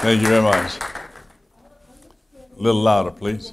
Thank you very much. A little louder, please.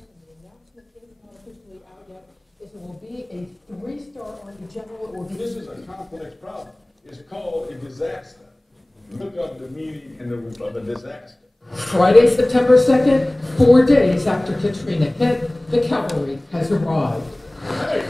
It will be a three-star Army general. It This is a complex problem. It's called a disaster. Look up the meaning and the, of a disaster. Friday, September 2nd, four days after Katrina hit, the cavalry has arrived. Hey,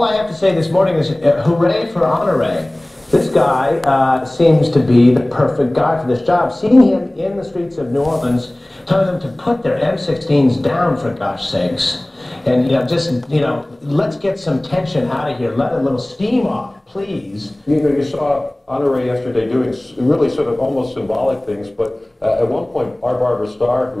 all I have to say this morning is uh, hooray for Honore. This guy uh, seems to be the perfect guy for this job. Seeing him in the streets of New Orleans, telling them to put their M16s down for gosh sakes. And you know, just you know, let's get some tension out of here. Let a little steam off, please. You know, you saw Honore yesterday doing really sort of almost symbolic things, but uh, at one point, our Barbara Starr, who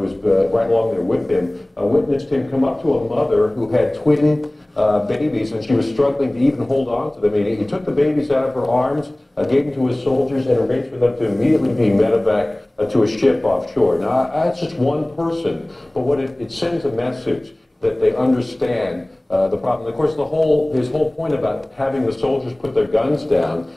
was uh, right along there with him, uh, witnessed him come up to a mother who had twin uh, babies, and she was struggling to even hold on to them. He, he took the babies out of her arms, uh, gave them to his soldiers, and arranged for them to immediately be medevac uh, to a ship offshore. Now, that's just one person, but what it, it sends a message that they understand uh, the problem. Of course, the whole his whole point about having the soldiers put their guns down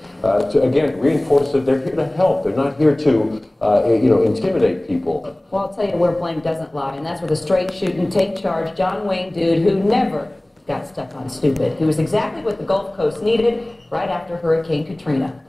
uh, to again reinforce that they're here to help. They're not here to uh, you know intimidate people. Well, I'll tell you where blame doesn't lie, and that's where the straight shooting, take charge, John Wayne dude who never got stuck on stupid. He was exactly what the Gulf Coast needed right after Hurricane Katrina.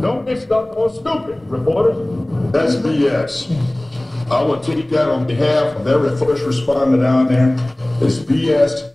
Don't get stuck on stupid, reporters. That's BS. I will take that on behalf of every first responder down there. It's BS.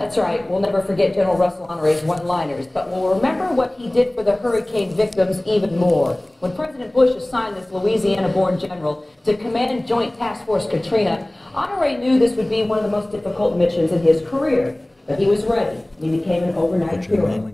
That's right. We'll never forget General Russel Honore's one-liners, but we'll remember what he did for the hurricane victims even more. When President Bush assigned this Louisiana-born general to command Joint Task Force Katrina, Honore knew this would be one of the most difficult missions in his career. But he was ready. He became an overnight hero.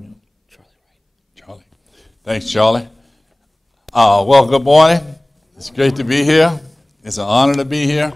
Charlie. Thanks, Charlie. Uh, well, good morning. It's great to be here. It's an honor to be here.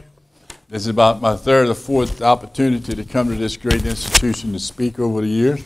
This is about my third or fourth opportunity to come to this great institution to speak over the years.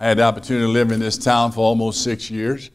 I had the opportunity to live in this town for almost six years.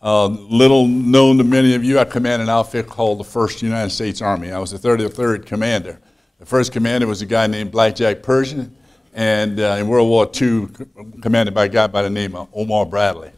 Uh, little known to many of you, I commanded an outfit called the 1st United States Army. I was the 33rd commander. The first commander was a guy named Blackjack Pershing, and uh, in World War II, commanded by a guy by the name of Omar Bradley.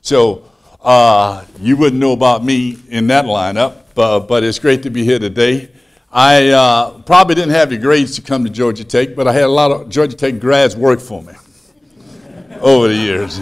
So uh, you wouldn't know about me in that lineup, uh, but it's great to be here today. I uh, probably didn't have the grades to come to Georgia Tech, but I had a lot of Georgia Tech grads work for me over the years.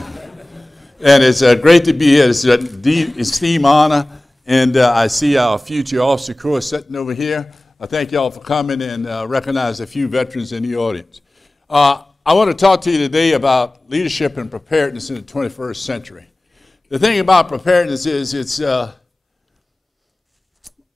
And it's uh, great to be here. It's a deep esteem honor, and uh, I see our future officer corps sitting over here. I thank y'all for coming and uh, recognize a few veterans in the audience. Uh, I want to talk to you today about leadership and preparedness in the 21st century. The thing about preparedness is it's uh,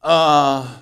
uh,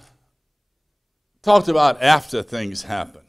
talked about after things happen,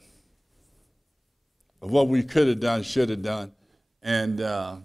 of what we could have done, should have done, and uh,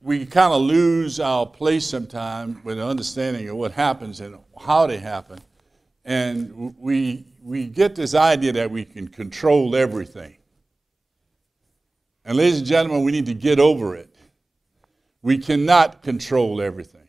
we kind of lose our place sometimes with an understanding of what happens and how they happen, and we we get this idea that we can control everything. And ladies and gentlemen, we need to get over it. We cannot control everything.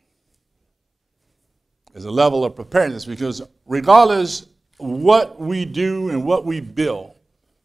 There's a level of preparedness because regardless what we do and what we build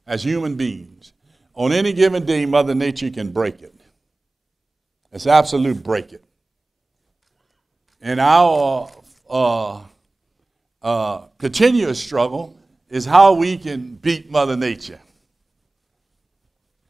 as human beings, on any given day, Mother Nature can break it. It's absolute break it. And our uh, uh, continuous struggle is how we can beat Mother Nature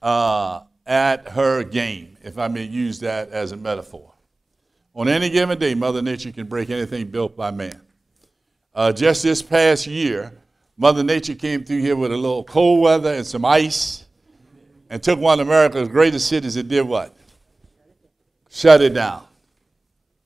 uh, at her game, if I may use that as a metaphor. On any given day, Mother Nature can break anything built by man. Uh, just this past year, Mother Nature came through here with a little cold weather and some ice and took one of America's greatest cities and did what? Shut it down.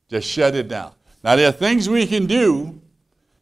Just shut it down. Now, there are things we can do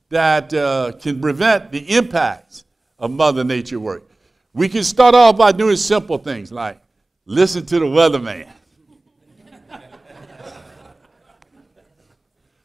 that uh, can prevent the impacts of Mother Nature work. We can start off by doing simple things like listen to the weatherman.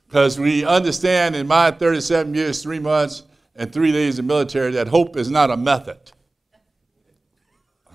Because we understand in my 37 years, three months, and three days in the military that hope is not a method.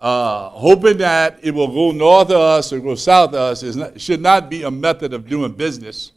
Uh, hoping that it will go north of us or go south of us is not, should not be a method of doing business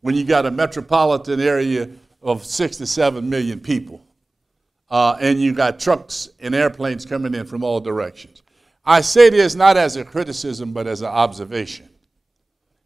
when you got a metropolitan area of six to seven million people. uh, and you got trucks and airplanes coming in from all directions. I say this not as a criticism, but as an observation.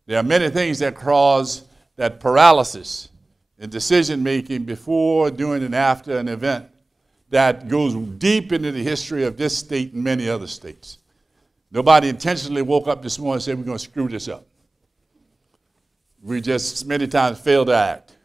There are many things that cause that paralysis in decision making before, during, and after an event that goes deep into the history of this state and many other states. Nobody intentionally woke up this morning and said, We're going to screw this up. We just many times failed to act,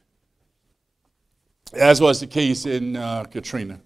as was the case in uh, Katrina.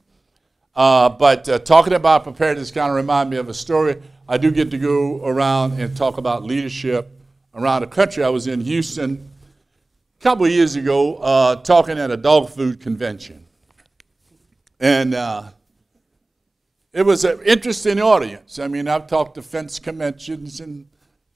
Uh, but uh, talking about preparedness kind of remind me of a story. I do get to go around and talk about leadership around the country. I was in Houston a couple of years ago uh, talking at a dog food convention. And uh, it was an interesting audience. I mean, I've talked to fence conventions and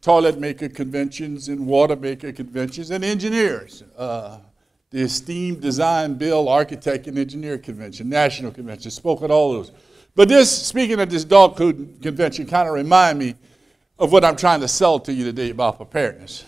toilet maker conventions and water maker conventions and engineers. Uh, the esteemed design, build, architect, and engineer convention, national convention, spoke at all those. But this, speaking of this dog food convention, kind of remind me of what I'm trying to sell to you today about preparedness.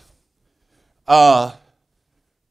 Uh,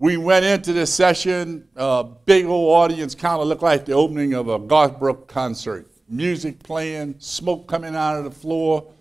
we went into this session, uh, big old audience, kind of looked like the opening of a Garth Brooks concert. Music playing, smoke coming out of the floor.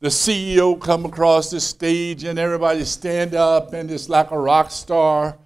The CEO come across the stage and everybody stand up and it's like a rock star.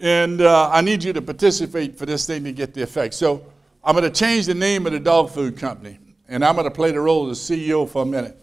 And uh, I need you to participate for this thing to get the effect. So I'm going to change the name of the dog food company and I'm going to play the role of the CEO for a minute.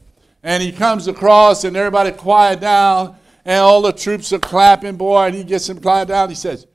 And he comes across and everybody quiet down and all the troops are clapping, boy, and he gets them quiet down. He says,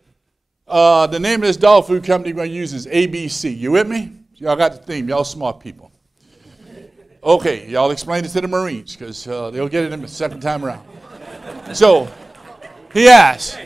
uh, the name of this dog food company we're going to use is ABC. You with me? Y'all got the theme. Y'all smart people. Okay, y'all explain it to the Marines because uh, they'll get it the second time around. So he asked,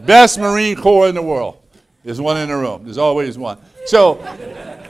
best Marine Corps in the world. There's one in the room. There's always one. So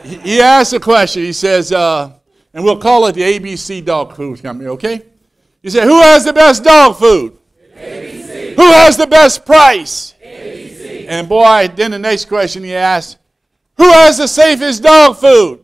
he, asked a question. He says, uh, and we'll call it the ABC Dog Food Company, okay? You said, who has the best dog food? ABC. Who has the best price? ABC. And boy, then the next question he asked, who has the safest dog food?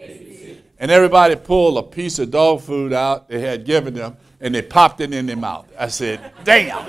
ABC. And everybody pulled a piece of dog food out they had given them and they popped it in their mouth. I said, damn.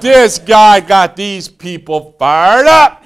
this guy got these people fired up.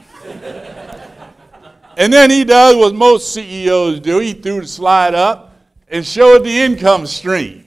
And then he does what most CEOs do. He threw the slide up and showed the income stream,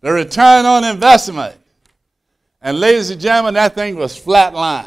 the return on investment. And ladies and gentlemen, that thing was flat line.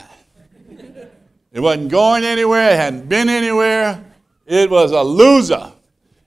It wasn't going anywhere, it hadn't been anywhere. It was a loser.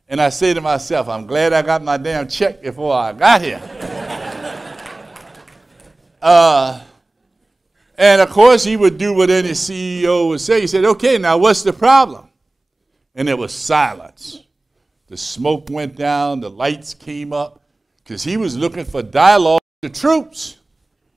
And I say to myself, I'm glad I got my damn check before I got here. uh, and of course, he would do what any CEO would say. He said, Okay, now what's the problem? And there was silence. The smoke went down, the lights came up, because he was looking for dialogue with the troops.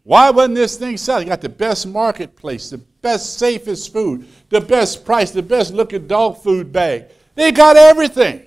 Why wasn't this thing selling? He got the best marketplace, the best, safest food, the best price, the best looking dog food bag. They got everything.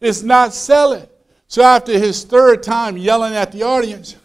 It's not selling. So after his third time yelling at the audience,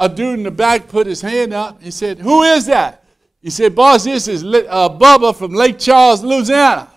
a dude in the back put his hand up. He said, Who is that? He said, Boss, this is uh, Bubba from Lake Charles, Louisiana.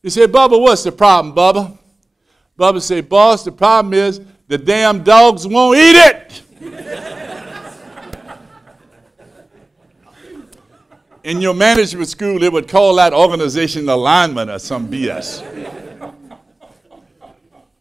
He said, Bubba, what's the problem, Bubba? Bubba said, Boss, the problem is the damn dogs won't eat it. In your management school, they would call that organization alignment or some BS.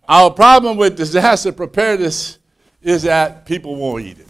Our problem with disaster preparedness is that people won't eat it.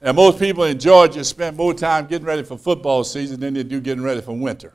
And most people in Georgia spend more time getting ready for football season than they do getting ready for winter.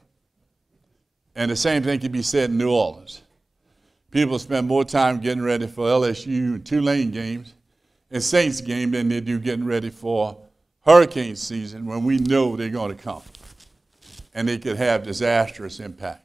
And the same thing can be said in New Orleans. People spend more time getting ready for LSU and Tulane games and Saints game than they do getting ready for hurricane season when we know they're going to come. And they could have disastrous impact.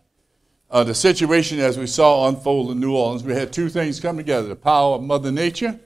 Uh, the situation as we saw unfold in New Orleans, we had two things come together the power of Mother Nature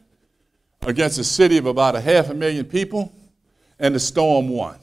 against a city of about a half a million people, and the storm won.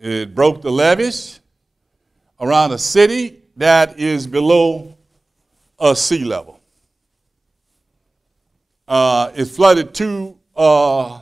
It broke the levees around a city that is below a sea level. Uh, it flooded two, uh,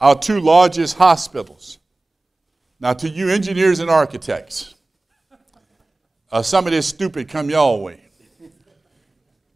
our two largest hospitals. Now, to you engineers and architects, uh, some of this stupid come your way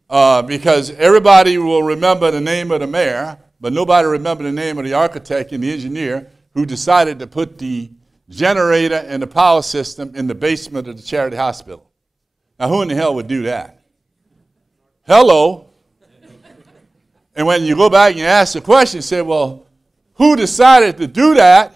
uh, because everybody will remember the name of the mayor, but nobody remember the name of the architect and the engineer who decided to put the generator and the power system in the basement of the charity hospital. Now, who in the hell would do that? Hello. And when you go back and you ask the question, you say, well, who decided to do that?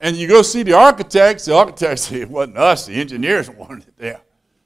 And you go see the architects, the architects say, it wasn't us, the engineers wanted it there.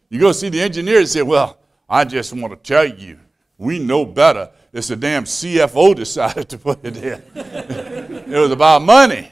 You go see the engineers and say, well, I just want to tell you, we know better. It's the damn CFO decided to put it there. it was about money.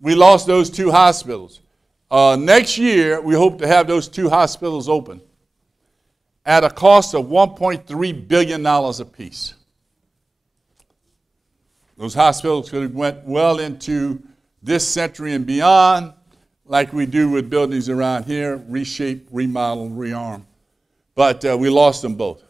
We lost those two hospitals. Uh, next year, we hope to have those two hospitals open at a cost of $1.3 billion apiece. Those hospitals could have went well into this century and beyond, like we do with buildings around here, reshape, remodel, rearm. But uh, we lost them both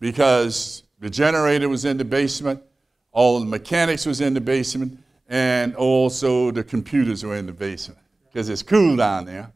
because the generator was in the basement, all the mechanics was in the basement, and also the computers were in the basement because it's cool down there.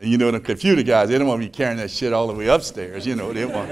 And you know, the computer guys, they don't want to be carrying that shit all the way upstairs. You know, they want,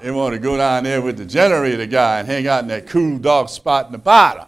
they want to go down there with the generator guy and hang out in that cool, dark spot in the bottom.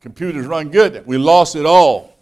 Computers run good. We lost it all.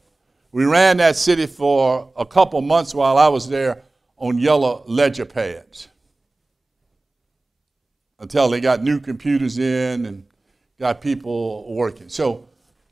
We ran that city for a couple months while I was there on yellow ledger pads until they got new computers in and got people working. So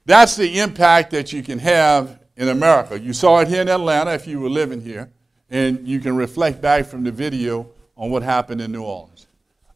that's the impact that you can have in America. You saw it here in Atlanta if you were living here, and you can reflect back from the video on what happened in New Orleans.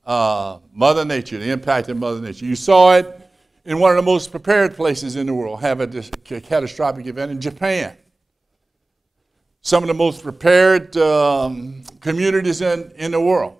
Uh, Mother Nature, the impact of Mother Nature. You saw it in one of the most prepared places in the world, have a, a catastrophic event in Japan. Some of the most prepared um, communities in, in the world.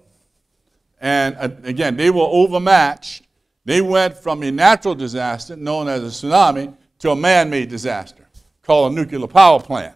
And uh, again, they were overmatched. They went from a natural disaster known as a tsunami to a man made disaster called a nuclear power plant.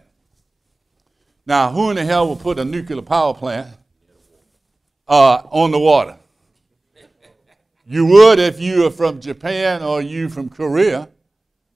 Now, who in the hell will put a nuclear power plant uh, on the water? You would if you are from Japan or you from Korea,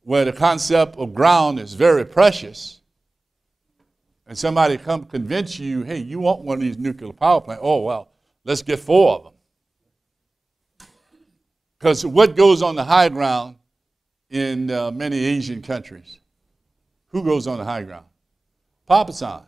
where the concept of ground is very precious. And somebody come convince you, hey, you want one of these nuclear power plants. Oh, well, let's get four of them. Because what goes on the high ground in uh, many Asian countries? Who goes on the high ground? Papasan.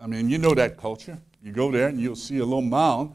I mean, you know that culture. You go there and you'll see a little mound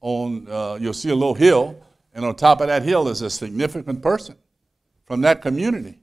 on, uh, you'll see a little hill, and on top of that hill is a significant person from that community.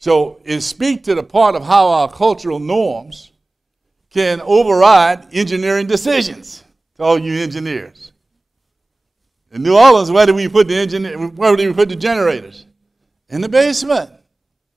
So it speaks to the part of how our cultural norms can override engineering decisions. To all you engineers. In New Orleans, where do we put the engineer, where do we put the generators? In the basement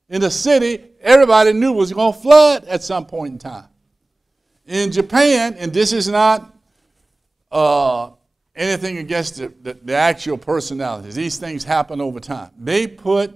in the city, everybody knew was going to flood at some point in time. In Japan, and this is not uh, anything against the, the, the, actual personalities, these things happen over time. They put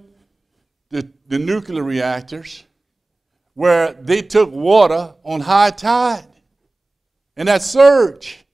the, the nuclear reactors where they took water on high tide and that surge.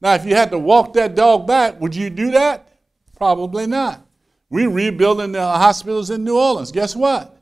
Now, if you had to walk that dog back, would you do that? Probably not. We're rebuilding the hospitals in New Orleans. Guess what?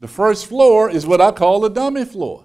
The first floor is what I call the dummy floor.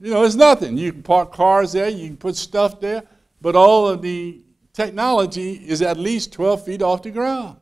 You know, it's nothing. You can park cars there, you can put stuff there, but all of the technology is at least 12 feet off the ground.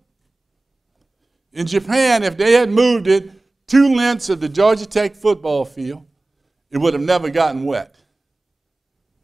In Japan, if they had moved it two lengths of the Georgia Tech football field, it would have never gotten wet.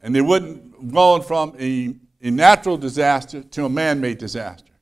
And they wouldn't have gone from a, a natural disaster to a man made disaster.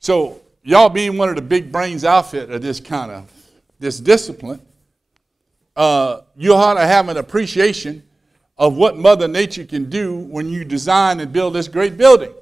So, y'all being one of the big brains outfit of this kind of this discipline, uh, you ought to have an appreciation of what Mother Nature can do when you design and build this great building.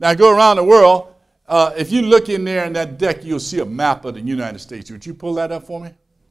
Now, go around the world. Uh, if you look in there in that deck, you'll see a map of the United States. Would you pull that up for me?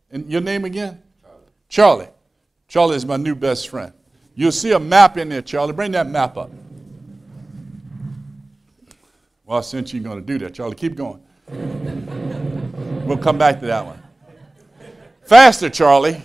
And your name again? Charlie. Charlie. Charlie is my new best friend. You'll see a map in there, Charlie. Bring that map up. Well, since you're going to do that, Charlie, keep going. We'll come back to that one. Faster, Charlie.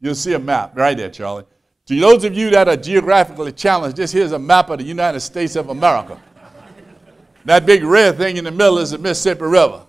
You'll see a map right there, Charlie. To those of you that are geographically challenged, this here's a map of the United States of America. That big red thing in the middle is the Mississippi River.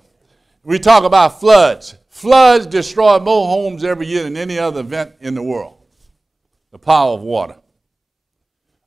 We talk about floods. Floods destroy more homes every year than any other event in the world. The power of water.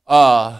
Uh,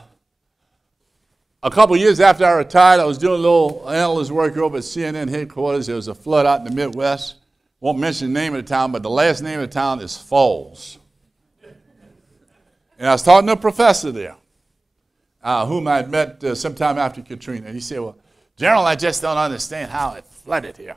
a couple years after I retired, I was doing a little analyst work over at CNN headquarters. There was a flood out in the Midwest. Won't mention the name of the town, but the last name of the town is Falls. And I was talking to a professor there, uh, whom I had met uh, sometime after Katrina. And he said, Well, General, I just don't understand how it flooded here.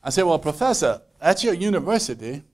I said, Well, Professor, at your university,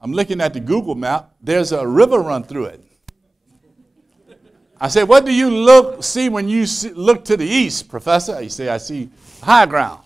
I'm looking at the Google map, there's a river run through it. I said, What do you look, see when you see, look to the east, Professor? He said, I see high ground.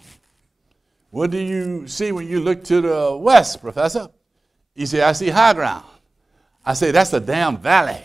What do you see when you look to the west, Professor? He said, I see high ground. I say, That's a damn valley.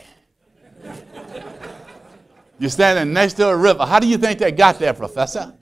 You're standing next to a river. How do you think they got there, Professor?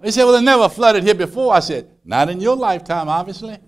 He said, Well, it never flooded here before. I said, Not in your lifetime, obviously.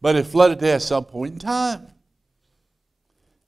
But it flooded there at some point in time.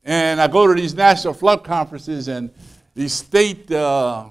And I go to these national flood conferences, and these state uh,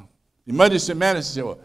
emergency managers say, Well,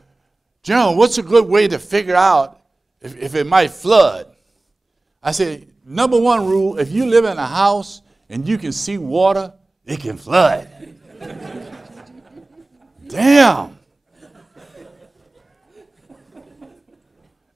John, what's a good way to figure out if, if it might flood? I said, Number one rule if you live in a house and you can see water, it can flood. Damn.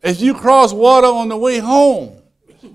If you cross water on the way home,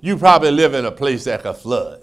you probably live in a place that could flood.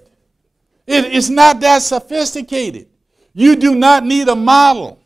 It, it's not that sophisticated. You do not need a model.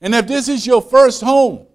And if this is your first home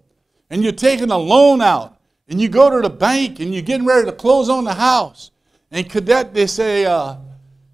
and you're taking a loan out and you go to the bank and you're getting ready to close on the house, and cadet, they say, uh,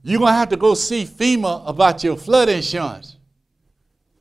you're going to have to go see FEMA about your flood insurance.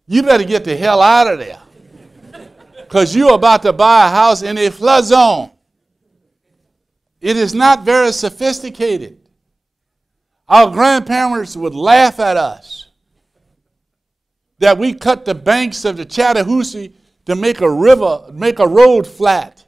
You better get the hell out of there because you're about to buy a house in a flood zone. It is not very sophisticated. Our grandparents would laugh at us that we cut the banks of the Chattahoochee to make a river, make a road flat,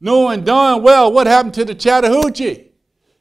knowing darn well what happened to the Chattahoochee.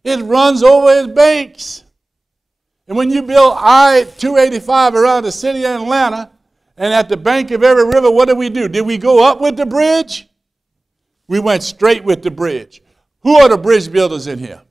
It runs over its banks. And when you build I 285 around the city of Atlanta, and at the bank of every river, what did we do? Did we go up with the bridge? We went straight with the bridge. Who are the bridge builders in here?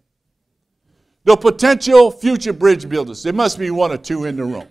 The potential future bridge builders. There must be one or two in the room.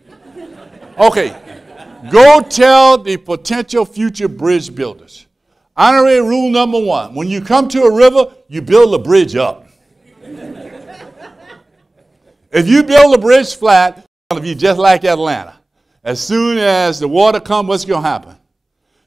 Okay, go tell the potential future bridge builders. Honoré rule number one when you come to a river, you build a bridge up. if you build a bridge flat, of you just like Atlanta. As soon as the water comes, what's going to happen?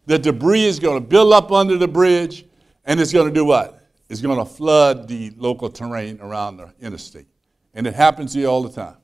The debris is going to build up under the bridge, and it's going to do what? It's going to flood the local terrain around the interstate. And it happens here all the time.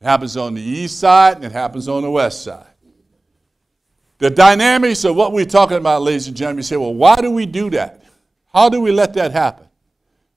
It happens on the east side, and it happens on the west side. The dynamics of what we're talking about, ladies and gentlemen, you say, well, why do we do that? How do we let that happen?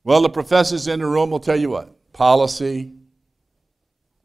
Well, the professors in the room will tell you what policy,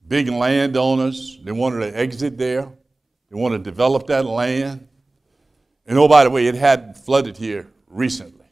big landowners, they wanted to exit there, they want to develop that land. And oh, by the way, it hadn't flooded here recently.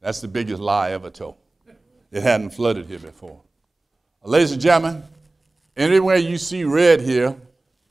That's the biggest lie ever told. It hadn't flooded here before. Ladies and gentlemen, anywhere you see red here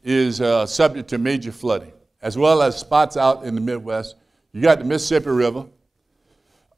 is uh, subject to major flooding, as well as spots out in the Midwest. You got the Mississippi River.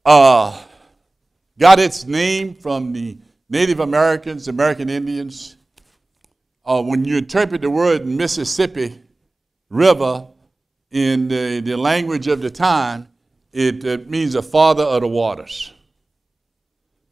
Uh, got its name from the Native Americans, American Indians. Uh, when you interpret the word Mississippi River in the, the language of the time, it, it means the father of the waters.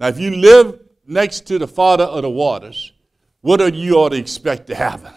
Now, if you live next to the father of the waters, what do you ought to expect to happen?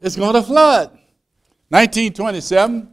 It's going to flood. 1927,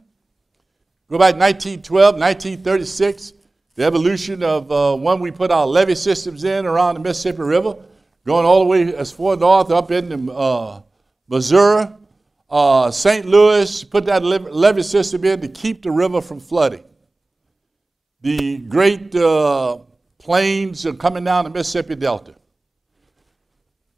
go back 1912, 1936, the evolution of uh, when we put our levee systems in around the Mississippi River, going all the way as far north up into uh, Missouri, uh, St. Louis, put that levee system in to keep the river from flooding. The great uh, plains are coming down the Mississippi Delta.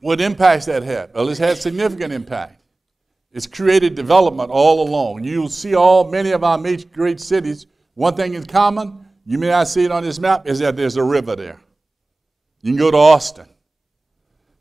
What impacts that had? Well, it's had significant impact. It's created development all along. You'll see all many of our major great cities. One thing in common, you may not see it on this map, is that there's a river there. You can go to Austin.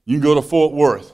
You can go to Fort Worth.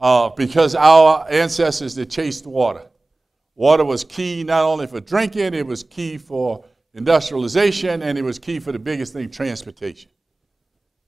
Uh, because our ancestors, they chased water. Water was key not only for drinking, it was key for industrialization, and it was key for the biggest thing, transportation.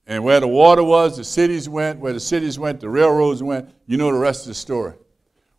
And where the water was, the cities went. Where the cities went, the railroads went. You know the rest of the story.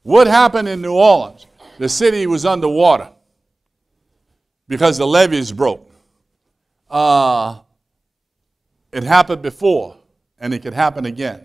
What happened in New Orleans? The city was underwater because the levees broke. Uh, it happened before, and it could happen again.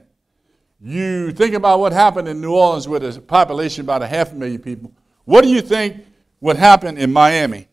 You think about what happened in New Orleans with a population about a half a million people. What do you think would happen in Miami?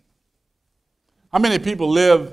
How many people live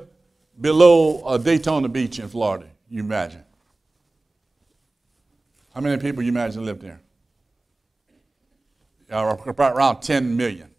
below uh, Daytona Beach in Florida? You imagine. How many people you imagine live there? Uh, around 10 million.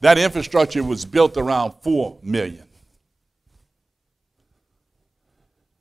That infrastructure was built around 4 million.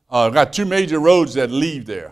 Uh, got two major roads that leave there.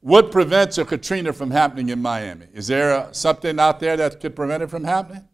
What prevents a Katrina from happening in Miami? Is there something out there that could prevent it from happening?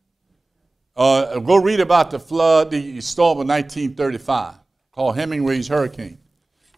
Uh, go read about the flood, the storm of 1935 called Hemingway's Hurricane.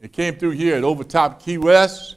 It came through here. It overtopped Key West.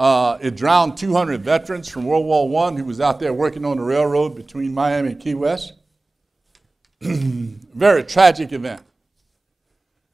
Uh, it drowned 200 veterans from World War I who was out there working on the railroad between Miami and Key West. Very tragic event.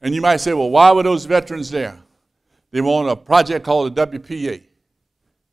And you might say, well, why were those veterans there? They were on a project called the WPA,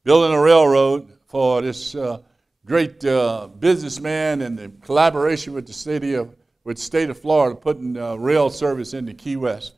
building a railroad for this uh, great uh, businessman and the collaboration with the city of, with state of Florida, putting uh, rail service into Key West.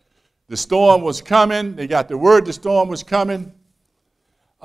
The storm was coming. They got the word the storm was coming.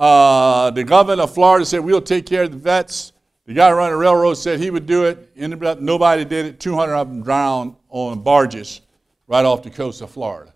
Uh, the governor of Florida said, We'll take care of the vets. The guy running the railroad said he would do it. Ended up, nobody did it. 200 of them drowned on barges right off the coast of Florida.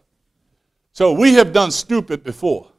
So we have done stupid before.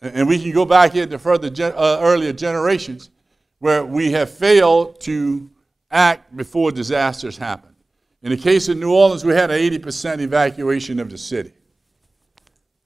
And we can go back into further gen- uh, earlier generations where we have failed to act before disasters happen. In the case of New Orleans, we had an 80% evacuation of the city.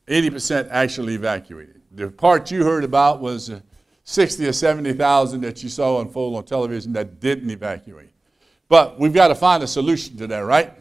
80% actually evacuated. The part you heard about was uh, 60 or 70,000 that you saw unfold on television that didn't evacuate. But we've got to find a solution to that, right?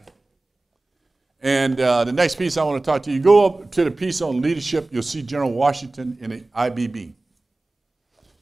And uh, the next piece I want to talk to you, go up to the piece on leadership, you'll see General Washington in an IBB.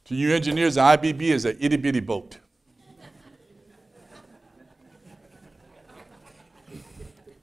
To you engineers, the IBB is an itty bitty boat.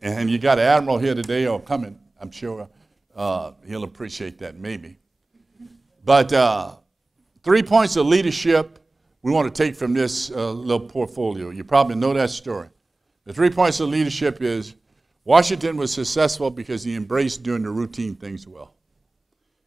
and you got an admiral here today, or coming, I'm sure. Uh, he'll appreciate that, maybe. But uh, three points of leadership we want to take from this uh, little portfolio. You probably know that story. The three points of leadership is Washington was successful because he embraced doing the routine things well.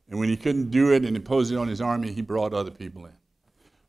And when he couldn't do it and impose it on his army, he brought other people in.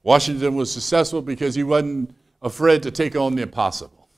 Washington was successful because he wasn't afraid to take on the impossible.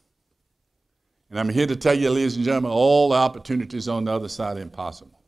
And I'm here to tell you, ladies and gentlemen, all the opportunities on the other side are impossible.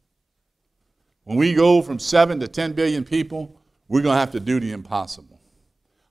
When we go from 7 to 10 billion people, we're going to have to do the impossible.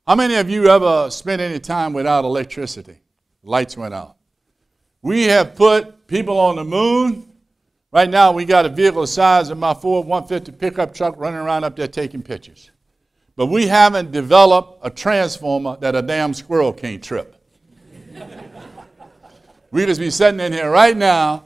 How many of you ever spent any time without electricity? Lights went out. We have put people on the moon. Right now, we got a vehicle the size of my Ford 150 pickup truck running around up there taking pictures. But we haven't developed a transformer that a damn squirrel can't trip. we just be sitting in here right now,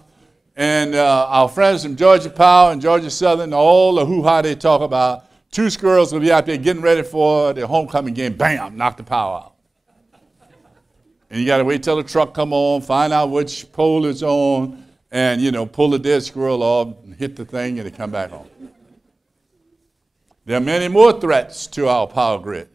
and uh, our friends from Georgia Power and Georgia Southern, all the hoo-ha they talk about, two squirrels will be out there getting ready for their homecoming game. Bam, knock the power out. And you got to wait till the truck come on, find out which pole it's on, and, you know, pull the dead squirrel off, and hit the thing, and it come back on. There are many more threats to our power grid.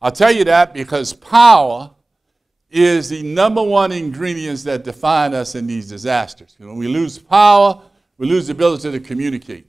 I'll tell you that because power is the number one ingredients that define us in these disasters. When we lose power, we lose the ability to communicate.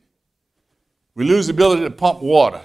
We lose the ability to pump water.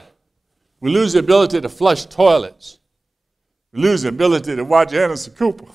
We lose the ability to flush toilets We lose the ability to watch Anderson Cooper.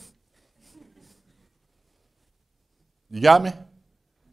You got me?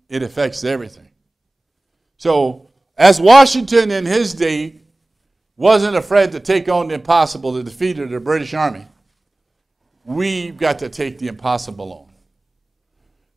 It affects everything. So, as Washington in his day wasn't afraid to take on the impossible to defeat the British Army, we've got to take the impossible on.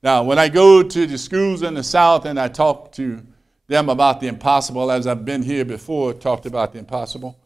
Now, when I go to the schools in the South and I talk to them about the impossible, as I've been here before, talked about the impossible,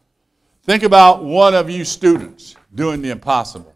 think about one of you students doing the impossible.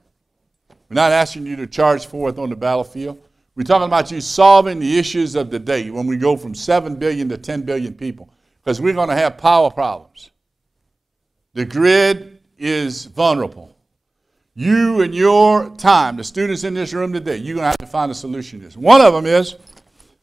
We're not asking you to charge forth on the battlefield. We're talking about you solving the issues of the day when we go from 7 billion to 10 billion people, because we're going to have power problems. The grid is vulnerable. You and your time, the students in this room today, you're going to have to find a solution to this. One of them is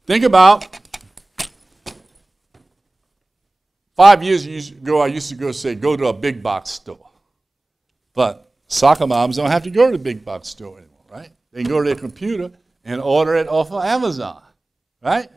think about five years ago, I used to go say, go to a big box store. But soccer moms don't have to go to the big box store anymore, right? They can go to their computer and order it off of Amazon, right?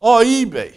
Or eBay.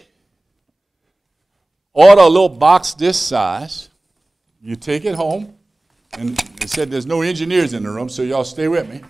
Order a little box this size. You take it home, and they said there's no engineers in the room, so y'all stay with me.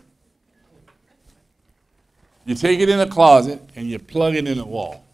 You take it in a closet and you plug it in the wall.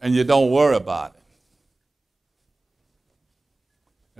And you don't worry about it.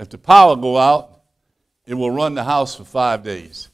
If the power go out, it will run the house for five days.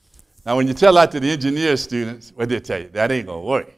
Now, when you tell that to the engineer students, what they tell you? That ain't gonna work.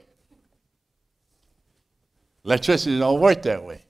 Electricity don't work that way.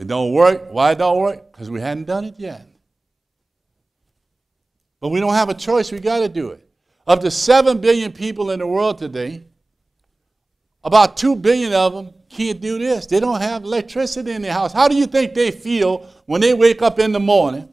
It don't work. Why it don't work? Because we hadn't done it yet. But we don't have a choice. We got to do it. Of the 7 billion people in the world today, about 2 billion of them can't do this. They don't have electricity in their house. How do you think they feel when they wake up in the morning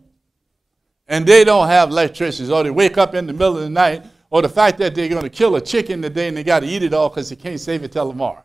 and they don't have electricity, or they wake up in the middle of the night, or the fact that they're going to kill a chicken today and they got to eat it all because they can't save it till tomorrow?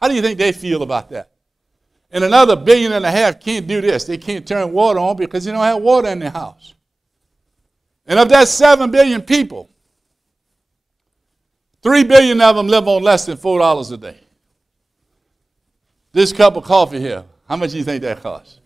How do you think they feel about that? And another billion and a half can't do this. They can't turn water on because they don't have water in their house. And of that 7 billion people, 3 billion of them live on less than $4 a day. This cup of coffee here, how much do you think that costs?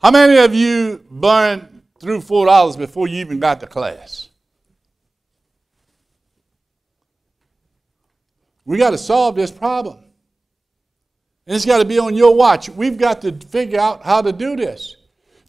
How many of you burned through $4 before you even got to class? We got to solve this problem. And it's got to be on your watch. We've got to figure out how to do this.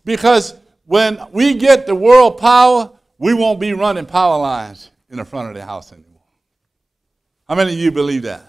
Because when we get the world power, we won't be running power lines in the front of the house anymore. How many of you believe that?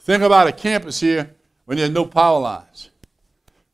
Think about a campus here when there's no power lines.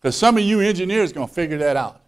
Because some of you engineers are going to figure that out.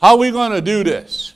How are we going to do this?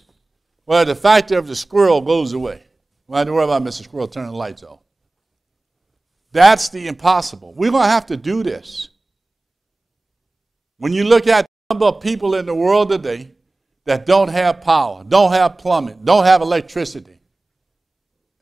Well, the factor of the squirrel goes away. We don't have to worry about Mr. Squirrel turning the lights off. That's the impossible. We're going to have to do this. When you look at the number of people in the world today that don't have power, don't have plumbing, don't have electricity,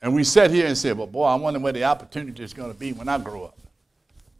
and we sit here and say, well, boy, I wonder where the opportunity is going to be when I grow up.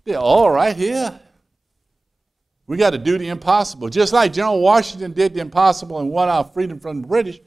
They're all right here. We got to do the impossible. Just like General Washington did the impossible and won our freedom from the British,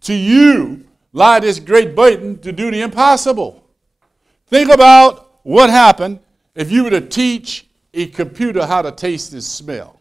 to you lie this great burden to do the impossible. Think about what happened if you were to teach a computer how to taste and smell.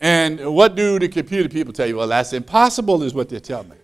And what do the computer people tell you? Well, that's impossible, is what they tell me.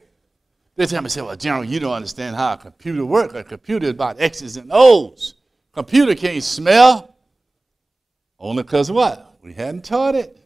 They tell me, say, well, General, you don't understand how a computer works. A computer is about X's and O's. Computer can't smell. Only because what? We hadn't taught it.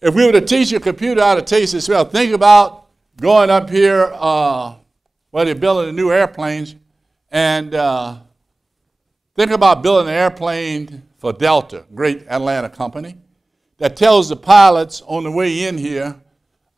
If we were to teach a computer how to taste and smell, think about going up here uh, where they're building new airplanes, and uh, think about building an airplane for Delta, great Atlanta company, that tells the pilots on the way in here,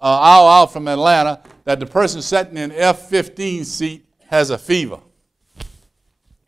uh, hour out from Atlanta, that the person sitting in F-15 seat has a fever.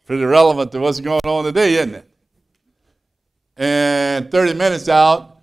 Pretty relevant to what's going on today, isn't it? And 30 minutes out,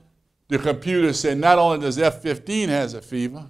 the computer said not only does F-15 has a fever,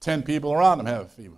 10 people around him have a fever.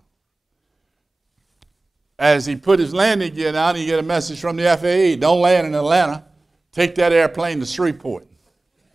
As he put his landing gear down, he get a message from the FAA, don't land in Atlanta, take that airplane to Shreveport.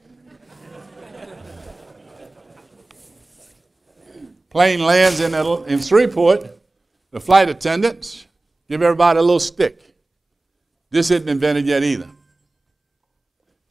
Plane lands in, in Shreveport. The flight attendants give everybody a little stick. This isn't invented yet either.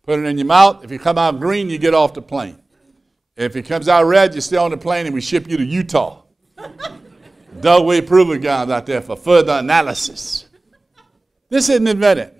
Put it in your mouth. If you come out green, you get off the plane. If it comes out red, you stay on the plane and we ship you to Utah. Dugway proving grounds out there for further analysis. This isn't invented.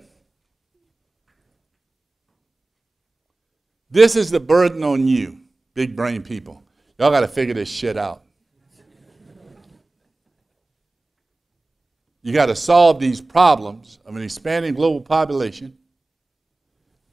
This is the burden on you, big brain people. Y'all got to figure this shit out. You got to solve these problems of an expanding global population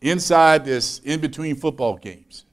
inside this in between football games.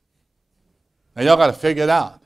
Now, y'all got to figure it out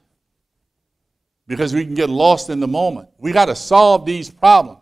because we can get lost in the moment. We got to solve these problems.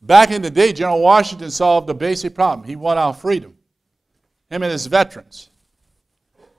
Back in the day, General Washington solved a basic problem. He won our freedom, him and his veterans.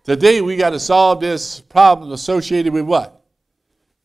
Today we got to solve this problem associated with what?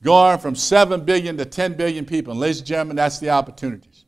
Going from 7 billion to 10 billion people. And ladies and gentlemen, that's the opportunities.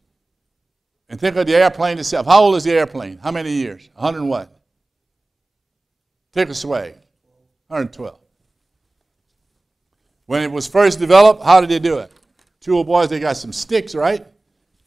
And think of the airplane itself. How old is the airplane? How many years? 100 what? Take a swag. 112. When it was first developed, how did they do it? Two old boys, they got some sticks, right?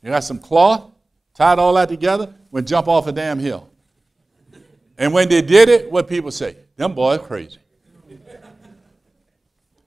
They got some cloth, tied all that together, went jump off a damn hill. And when they did it, what people say? Them boys crazy.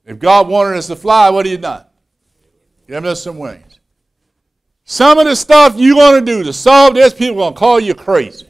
If God wanted us to fly, what you done? Give us some wings. Some of the stuff you're going to do to solve this, people are going to call you crazy.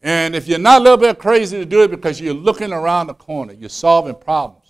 And if you're not a little bit crazy to do it because you're looking around the corner, you're solving problems.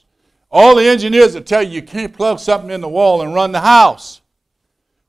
All the engineers will tell you you can't plug something in the wall and run the house.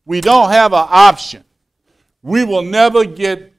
We don't have an option. We will never get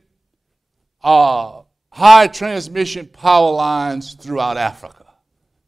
uh, high transmission power lines throughout Africa.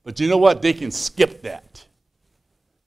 But you know what? They can skip that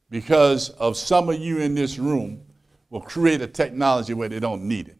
because of some of you in this room will create a technology where they don't need it.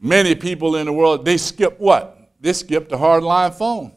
Many people in the world, they skip what? They skip the hardline phone.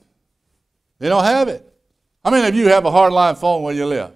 They don't have it. How many of you have a hardline phone where you live?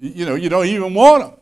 You know, you don't even want them.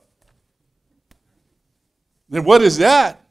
Then what is that?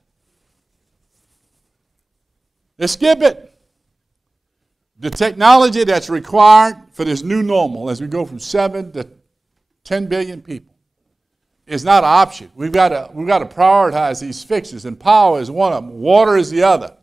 They skip it. The technology that's required for this new normal as we go from 7 to 10 billion people is not an option. We've got to, we've got to prioritize these fixes, and power is one of them. Water is the other.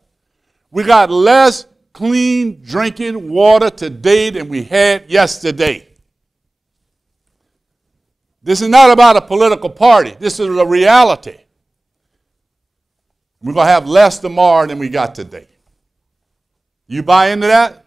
We got less clean drinking water today than we had yesterday. This is not about a political party. This is a reality. We're going to have less tomorrow than we got today. You buy into that?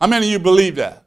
How many of you believe that?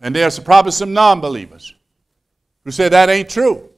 And there's probably some non believers who say that ain't true.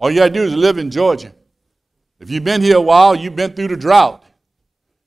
All you got to do is live in Georgia. If you've been here a while, you've been through the drought.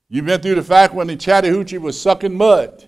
You've been through the fact when the Chattahoochee was sucking mud,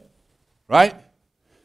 right?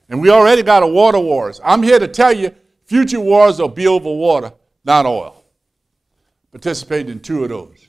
And we already got a water wars. I'm here to tell you, future wars will be over water, not oil. Participate in two of those.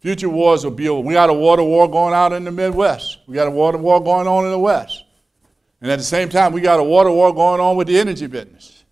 Future wars will be over. We got a water war going out in the Midwest. We got a water war going on in the West. And at the same time, we got a water war going on with the energy business.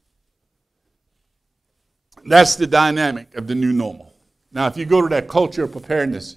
That's the dynamic of the new normal. Now, if you go to that culture of preparedness,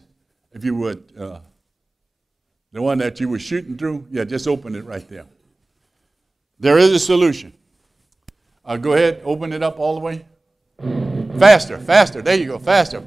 if you would, uh, the one that you were shooting through, yeah, just open it right there. There is a solution. Uh, go ahead, open it up all the way. Faster, faster. There you go, faster.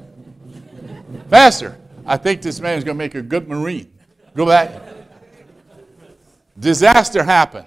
Faster. I think this man is going to make a good Marine. Go back. Disaster happened.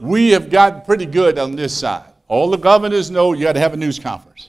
We have gotten pretty good on this side. All the governors know you got to have a news conference.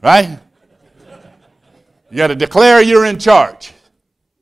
Right? You got to declare you're in charge.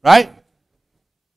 Right?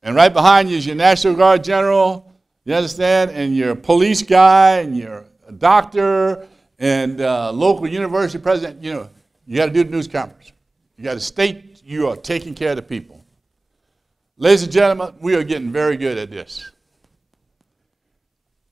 And right behind you is your National Guard general, you understand? And your police guy, and your doctor, and uh, local university president. You know, you got to do the news conference. You got to state you are taking care of the people. Ladies and gentlemen, we are getting very good at this.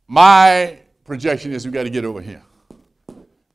My projection is we got to get over here.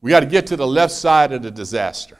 We got to get to the left side of the disaster.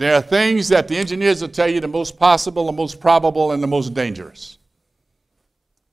There are things that the engineers will tell you the most possible, the most probable, and the most dangerous.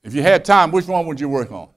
If you had time, which one would you work on?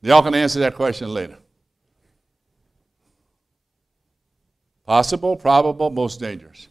Y'all can answer that question later. Possible, probable, most dangerous.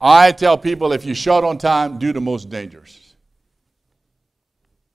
I tell people if you're short on time, do the most dangerous.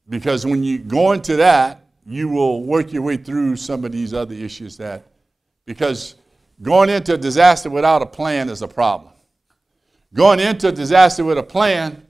Because when you go into that, you will work your way through some of these other issues that, because going into a disaster without a plan is a problem. Going into a disaster with a plan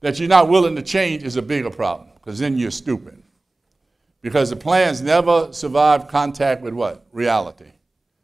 that you're not willing to change is a bigger problem, because then you're stupid. Because the plans never survive contact with what? Reality.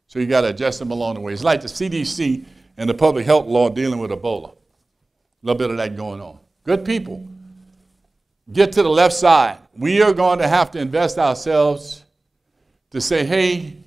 So you got to adjust them along the way. It's like the CDC and the public health law dealing with Ebola. A little bit of that going on. Good people. Get to the left side. We are going to have to invest ourselves to say, hey,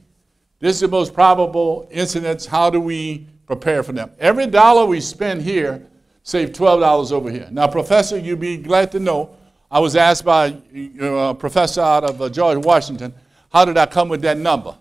this is the most probable incidents. How do we prepare for them? Every dollar we spend here save $12 over here. Now, Professor, you'd be glad to know, I was asked by a professor out of uh, George Washington, how did I come with that number?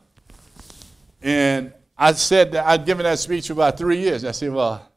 And I said that I'd given that speech for about three years. I said, well,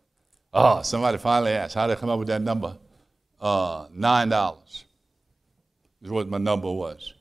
Oh, somebody finally asked, how did I come up with that number? Uh, $9 is what my number was.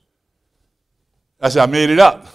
I said, I made it up.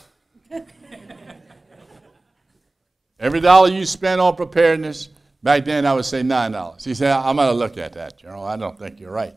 Every dollar you spend on preparedness, back then I would say $9. He said, I'm going to look at that, General. I don't think you're right.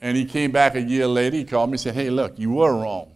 And he came back a year later, he called me and said, Hey, look, you were wrong.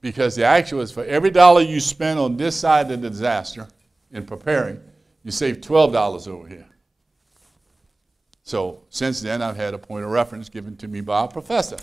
Because the actual is for every dollar you spend on this side of the disaster in preparing, you save $12 over here. So since then, I've had a point of reference given to me by a professor.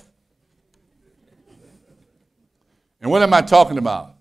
And what am I talking about?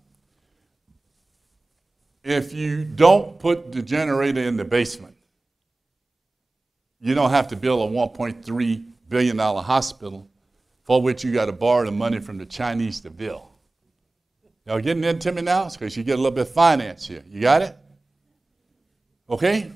If you don't put the generator in the basement, you don't have to build a $1.3 billion hospital for which you got to borrow the money from the Chinese to build. Y'all getting into me now? Because you get a little bit of finance here. You got it? Okay?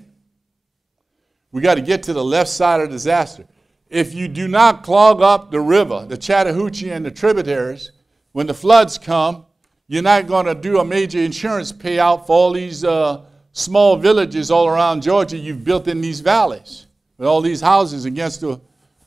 We got to get to the left side of disaster. If you do not clog up the river, the Chattahoochee and the tributaries, when the floods come, you're not going to do a major insurance payout for all these uh, small villages all around Georgia you've built in these valleys with all these houses against the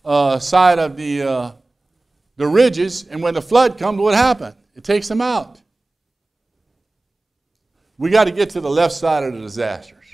uh, side of the, uh, the ridges. And when the flood comes, what happens? It takes them out. We got to get to the left side of the disasters,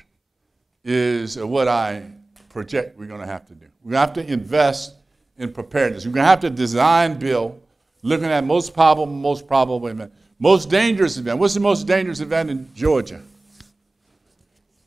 is what I project we're going to have to do. We're going to have to invest in preparedness. We're going to have to design bill looking at most probable, most probable event. Most dangerous event. What's the most dangerous event in Georgia?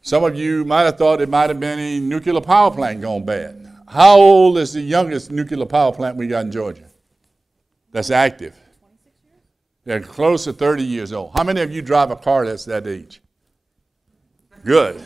Some of you might have thought it might have been a nuclear power plant gone bad. How old is the youngest nuclear power plant we got in Georgia that's active? They're close to 30 years old. How many of you drive a car that's that age? Good.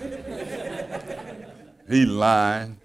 he lying.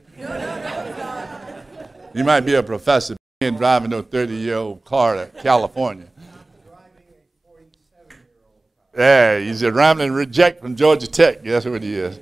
You might be a professor and driving a 30 year old car to California. Yeah, he's a rambling reject from Georgia Tech. That's what he is.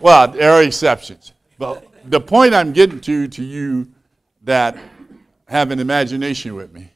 Well, there are exceptions. But the point I'm getting to, to you that have an imagination with me,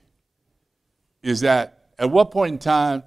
is that at what point in time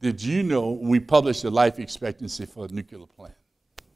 did you know we published the life expectancy for a nuclear plant?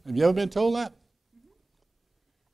Have you ever been told that?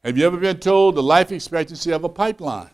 Have you ever been told the life expectancy of a pipeline?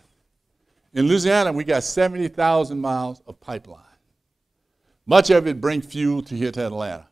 In Louisiana, we got 70,000 miles of pipeline. Much of it brings fuel to here to Atlanta.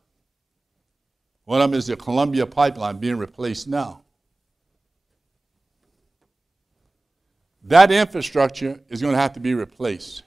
One of them is the Columbia pipeline being replaced now. That infrastructure is going to have to be replaced.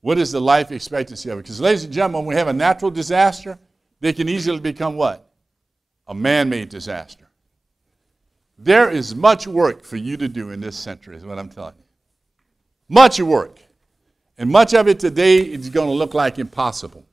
What is the life expectancy of it? Because, ladies and gentlemen, when we have a natural disaster, they can easily become what? A man made disaster. There is much work for you to do in this century, is what I'm telling you. Much work. And much of it today is going to look like impossible.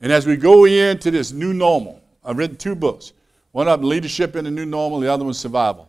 And as we go into this new normal, I've written two books. One of them, Leadership in the New Normal, the other one, Survival,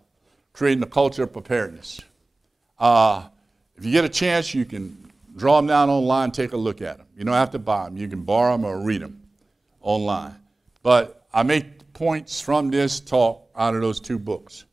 Creating a Culture of Preparedness. Uh, if you get a chance, you can draw them down online, take a look at them. You don't have to buy them. You can borrow them or read them online. But I make points from this talk out of those two books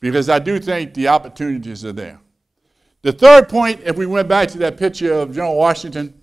because I do think the opportunities are there. The third point, if we went back to that picture of General Washington,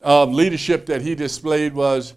of leadership that he displayed, was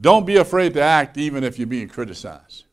don't be afraid to act even if you're being criticized.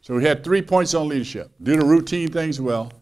So we had three points on leadership do the routine things well,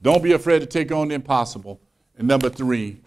don't be afraid to take on the impossible, and number three,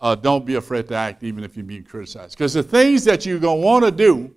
uh, don't be afraid to act even if you're being criticized. Because the things that you're going to want to do,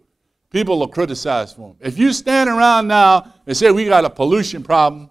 people will criticize for them. If you stand around now and say we got a pollution problem,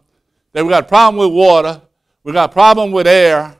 that we got a problem with water, we got a problem with air.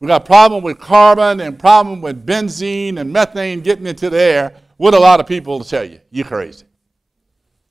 We got a problem with carbon and problem with benzene and methane getting into the air. What a lot of people will tell you, you crazy.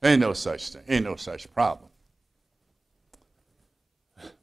Ain't no such thing. Ain't no such problem.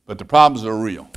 But the problems are real.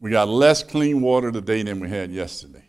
We got less clean water today than we had yesterday.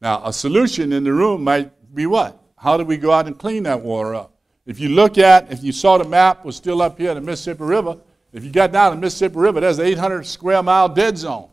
Now, a solution in the room might be what? How do we go out and clean that water up? If you look at, if you saw the map was still up here, the Mississippi River, if you got down the Mississippi River, there's an 800 square mile dead zone.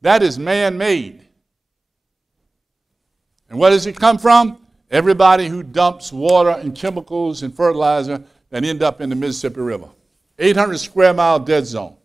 That is man made. And where does it come from? Everybody who dumps water and chemicals and fertilizer that end up in the Mississippi River. 800 square mile dead zone.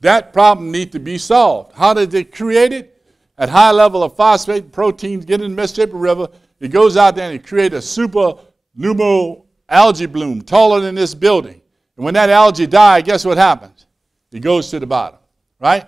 That problem needs to be solved. How did they create it? At high level of phosphate proteins get in the Mississippi River, it goes out there and it creates a super numo algae bloom taller than this building. And when that algae dies, guess what happens? It goes to the bottom, right?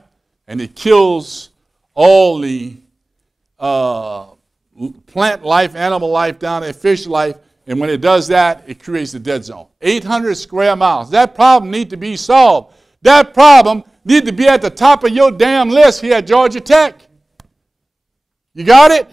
And it kills all the uh, plant life, animal life down there, fish life, and when it does that, it creates a dead zone. 800 square miles. That problem needs to be solved. That problem needs to be at the top of your damn list here at Georgia Tech. You got it?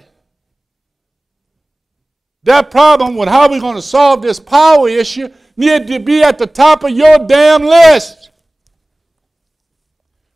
That problem with how we're going to solve this power issue needs to be at the top of your damn list.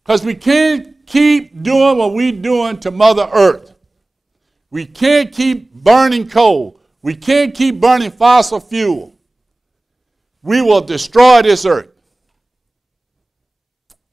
Because we can't keep doing what we're doing to Mother Earth. We can't keep burning coal. We can't keep burning fossil fuel. We will destroy this earth.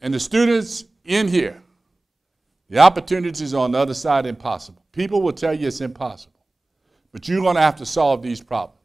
And the students in here, the opportunities on the other side impossible. People will tell you it's impossible. But you're going to have to solve these problems.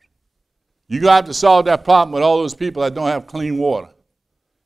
You're to have to solve that problem with all those people that don't have clean water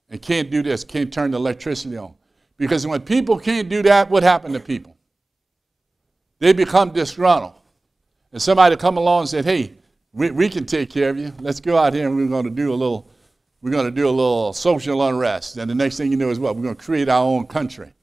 and can't do this, can't turn the electricity on. Because when people can't do that, what happened to people? They become disgruntled. And somebody come along and said, hey, we, we can take care of you. Let's go out here and we're going to do a little, we're going to do a little social unrest. And the next thing you know is what? We're going to create our own country.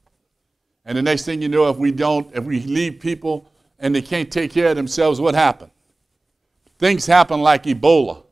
And the next thing you know, if we don't, if we leave people and they can't take care of themselves, what happened? Things happen like Ebola.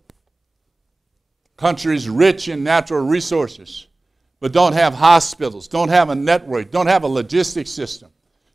Countries rich in natural resources, but don't have hospitals, don't have a network, don't have a logistics system,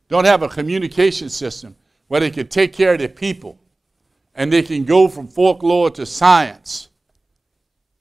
don't have a communication system where they can take care of their people and they can go from folklore to science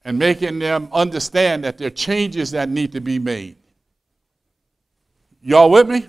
and making them understand that there are changes that need to be made. Y'all with me?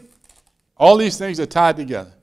All these things are tied together.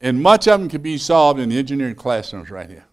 And much of them can be solved in the engineering classrooms right here.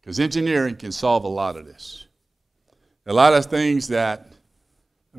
Because engineering can solve a lot of this. A lot of things that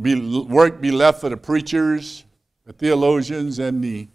be, work be left for the preachers, the theologians, and the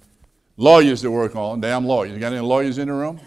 lawyers to work on. Damn lawyers. You got any lawyers in the room?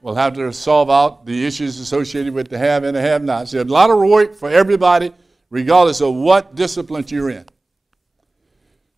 We'll have to solve out the issues associated with the have and the have nots. A lot of work for everybody, regardless of what discipline you're in.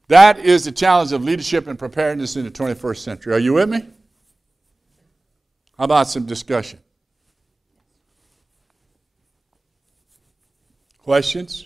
That is the challenge of leadership and preparedness in the 21st century. Are you with me? How about some discussion? Questions?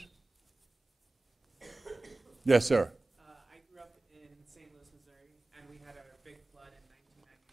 Yes, sir. Yeah. West County, and we had a big flood in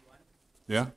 1991 yeah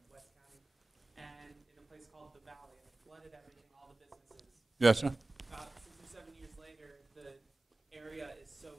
and in a place called the Valley, it flooded everything, all the businesses. Yes, sir. About six or seven years later, the area is so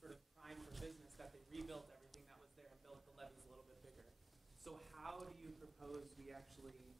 sort of prime for business that they rebuilt everything that was there and built the levees a little bit bigger. So how do you propose we actually,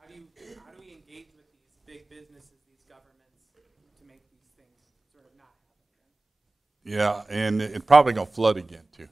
how do you, how do we engage with these big businesses, these governments, to make these things sort of not happen again? Yeah, and it's probably going to flood again, too.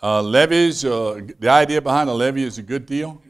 Uh, levees, uh, the idea behind a levee is a good deal.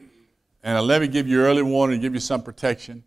And a levee give you early warning, give you some protection,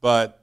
but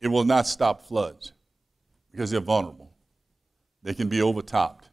it will not stop floods because they're vulnerable. They can be overtopped.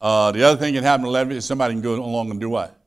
Uh, the other thing that can happen to a levee is somebody can go along and do what?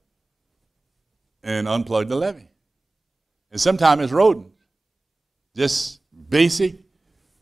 And unplug the levee. And sometimes it's rodents. Just basic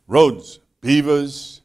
rodents, beavers,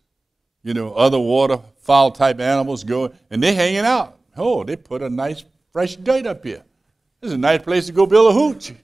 you know, other water fowl type animals go, and they're hanging out. Oh, they put a nice fresh dirt up here. This is a nice place to go build a hooch.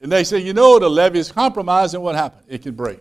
And they say, you know, the levee is compromised, and what happened? It can break.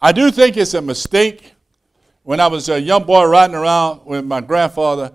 I do think it's a mistake. When I was a young boy riding around with my grandfather,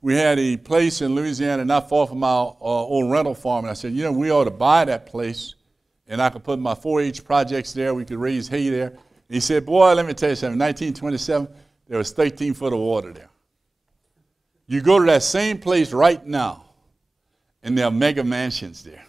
we had a place in Louisiana not far from our uh, old rental farm. And I said, you know, we ought to buy that place, and I could put my 4 H projects there. We could raise hay there. He said, boy, let me tell you something. 1927, there was 13 foot of water there. You go to that same place right now, and there are mega mansions there.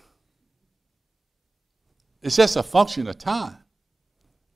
It's just a function of time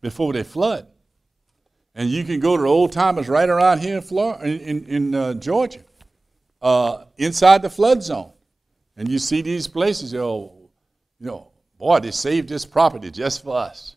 before they flood. And you can go to the old timers right around here in, Florida, in, in, uh, Georgia, uh, inside the flood zone. And you see these places, oh, you know, boy, they saved this property just for us.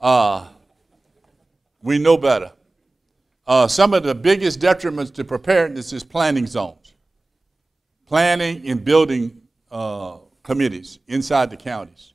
Uh, we know better. Uh, some of the biggest detriments to preparedness is planning zones, planning and building uh, committees inside the counties.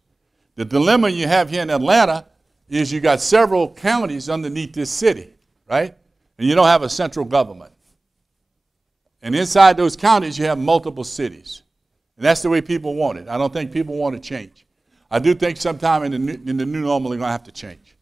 The dilemma you have here in Atlanta is you got several counties underneath this city, right? And you don't have a central government. And inside those counties, you have multiple cities. And that's the way people want it. I don't think people want to change. I do think sometime in the new, in the new normal, they're going to have to change.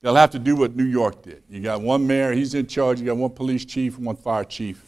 They'll have to do what New York did. You got one mayor, he's in charge. You got one police chief, one fire chief.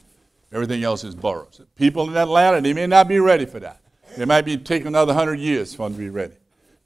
Everything else is boroughs. People in Atlanta, they may not be ready for that. They might be taking another 100 years for them to be ready.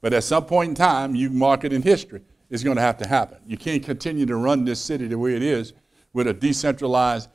But at some point in time, you mark it in history, it's going to have to happen. You can't continue to run this city the way it is with a decentralized,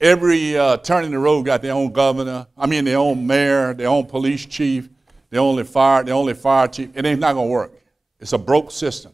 every uh, turn in the road got their own governor, I mean their own mayor, their own police chief, their only fire, their only fire chief. It ain't not going to work. It's a broke system.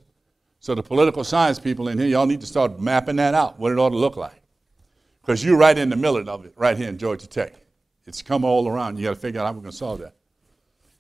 So the political science people in here, y'all need to start mapping that out, what it ought to look like. Because you're right in the middle of it, right here in Georgia Tech. It's come all around. You got to figure out how we're going to solve that.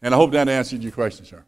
And I hope that answered your question, sir.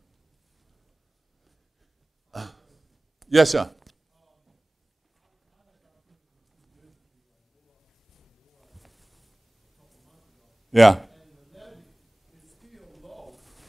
Yes, sir. Yeah.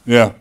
Yeah.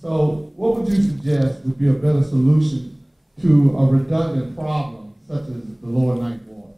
So what would you suggest would be a better solution to a redundant problem such as the lower ninth ward?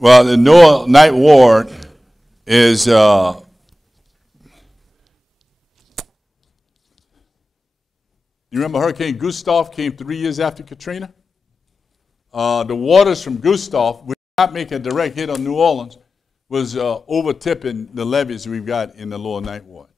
Well, the Lower Ninth Ward is, uh, you remember Hurricane Gustav came three years after Katrina? Uh, the waters from Gustav, which did not make a direct hit on New Orleans, was uh, overtipping the levees we've got in the Lower Ninth Ward.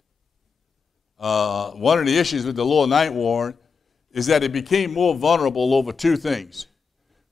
Uh, one of the issues with the Lower Ninth Ward is that it became more vulnerable over two things.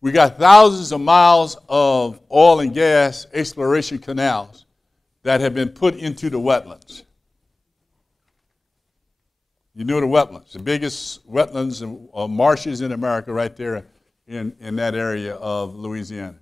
We got thousands of miles of oil and gas exploration canals that have been put into the wetlands. You know the wetlands, the biggest wetlands and uh, marshes in America right there in, in that area of Louisiana.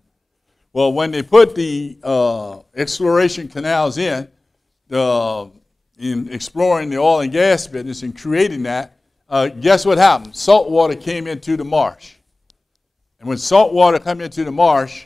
Well, when they put the uh, exploration canals in, the, in exploring the oil and gas business and creating that, uh, guess what happened? Salt water came into the marsh. And when salt water comes into the marsh,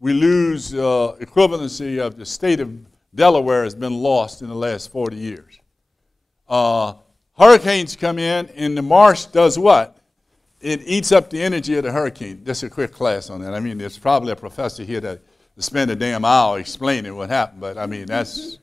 we lose uh, equivalency of the state of Delaware has been lost in the last 40 years. Uh, hurricanes come in, and the marsh does what? It eats up the energy of the hurricane. Just a quick class on that. I mean, there's probably a professor here that spend a damn hour explaining what happened, but I mean, that's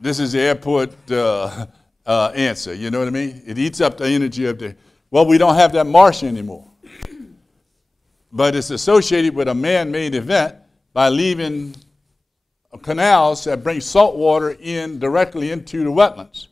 this is the airport uh, uh, answer. You know what I mean? It eats up the energy of the. Well, we don't have that marsh anymore but it's associated with a man-made event by leaving canals that bring salt water in directly into the wetlands.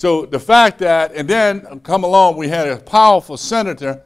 So the fact that, and then come along, we had a powerful senator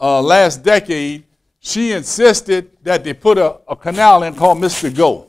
uh, last decade. She insisted that they put a, a canal in called Mr. Go.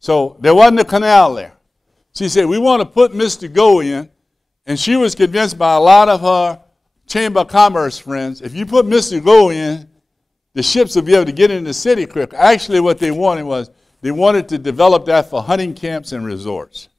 So there wasn't a canal there. She said, we want to put Mr. Go in, and she was convinced by a lot of her Chamber of Commerce friends, if you put Mr. Go in, the ships will be able to get in the city quicker. Actually, what they wanted was they wanted to develop that for hunting camps and resorts.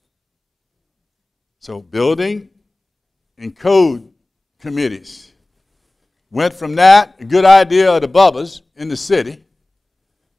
So, building and code committees went from that, a good idea of the Bubbas in the city,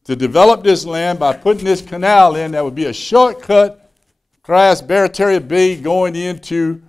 to develop this land by putting this canal in that would be a shortcut across Barataria Bay going into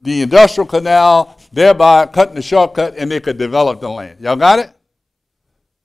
the industrial canal, thereby cutting the shortcut, and they could develop the land. Y'all got it?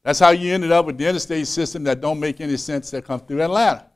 That's how you ended up with the interstate system that don't make any sense that comes through Atlanta.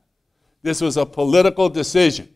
This was a political decision.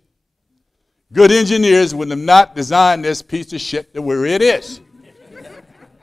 Good engineers would have not designed this piece of shit to where it is.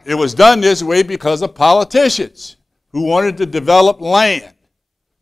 it was done this way because of politicians who wanted to develop land.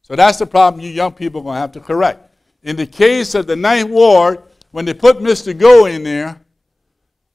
So that's the problem you young people are going to have to correct. In the case of the Ninth Ward, when they put Mr. Go in there,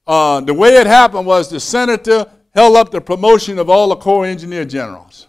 uh, the way it happened was the senator held up the promotion of all the Corps engineer generals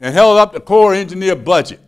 and held up the Corps engineer budget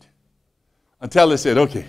until they said, okay,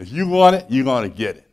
if you want it, you're going to get it.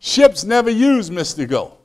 Ships never used. Go.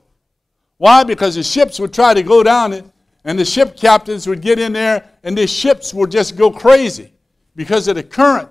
Why? Because the ships would try to go down it, and the ship captains would get in there, and the ships would just go crazy because of the current,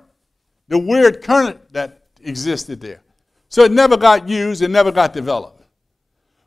the weird current that existed there. So it never got used, it never got developed.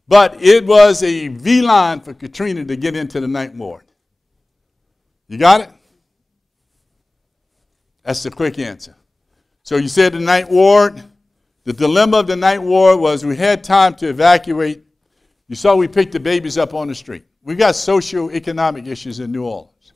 But it was a V line for Katrina to get into the ninth ward. You got it? That's the quick answer. So you said the night ward. The dilemma of the night ward was we had time to evacuate. You saw we picked the babies up on the street. We got socio-economic issues in New Orleans.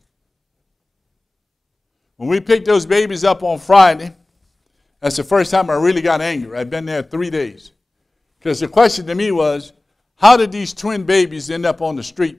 When we picked those babies up on Friday, that's the first time I really got angry. I've been there three days. Because the question to me was, how did these twin babies end up on the street,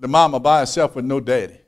the mama by herself with no daddy?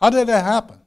How did that happen?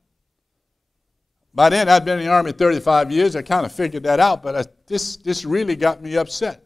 By then, I'd been in the Army 35 years. I kind of figured that out, but I, this, this really got me upset.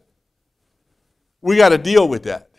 We got to deal with that.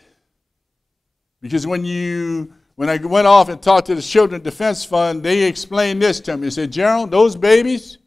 Because when, you, when I went off and talked to the Children Defense Fund, they explained this to me. They said, General, those babies,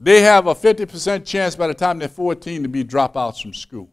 they have a 50% chance by the time they're 14 to be dropouts from school.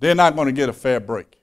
They're not going to get a fair break.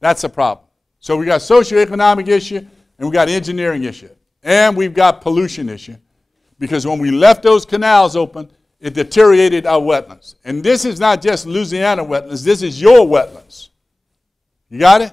That's a problem. So we got socioeconomic issue and we got engineering issue. And we've got pollution issue. Because when we left those canals open, it deteriorated our wetlands. And this is not just Louisiana wetlands, this is your wetlands. You got it?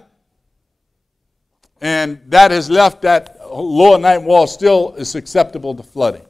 And that has left that lower ninth wall still is susceptible to flooding.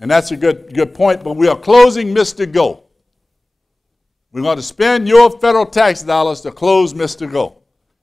And that's a good, good point, but we are closing Mr. Go. We're going to spend your federal tax dollars to close Mr. Go.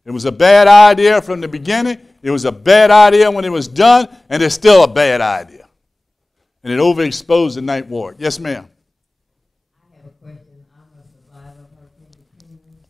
It was a bad idea from the beginning. It was a bad idea when it was done, and it's still a bad idea. And it overexposed the night ward. Yes, ma'am. I have a question. I'm a survivor of Hurricane Katrina,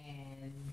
and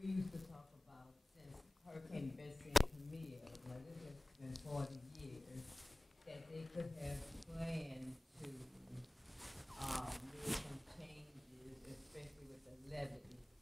we used to talk about since Hurricane Betsy and Camille, now this has been forty years, that they could have planned to, um, make some changes, especially with the levee.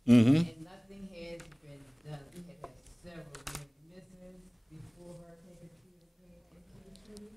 Mm-hmm. And nothing has been done. We had had several misses before Hurricane Katrina came into the city.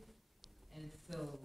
And so,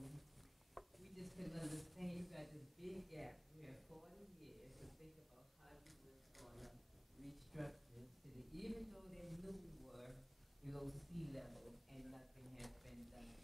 we just couldn't understand, you got this big gap, we have forty years to think about how you was gonna restructure the city, even though they knew we were below sea level and nothing has been done.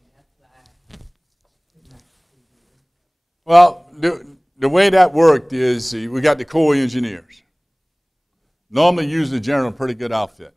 And that's why I could not see it. Well, the, the way that worked is uh, we got the Corps engineers. Normally, usually, general, a pretty good outfit.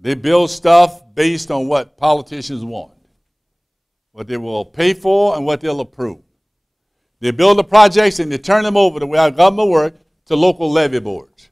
They build stuff based on what politicians want, what they will pay for, and what they'll approve. They build the projects and they turn them over the way our government works to local levee boards.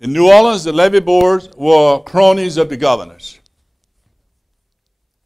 In New Orleans, the levee boards were cronies of the governors.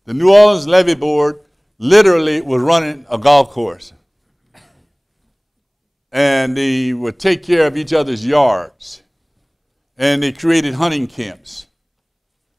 The New Orleans levee board literally was running a golf course. And they would take care of each other's yards. And they created hunting camps.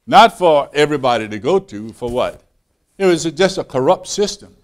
Not for everybody to go to, for what? It was just a corrupt system.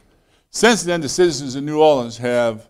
Since then, the citizens of New Orleans have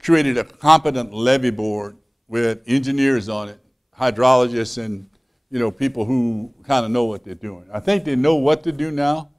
created a competent levee board with engineers on it, hydrologists, and you know people who kind of know what they're doing. I think they know what to do now,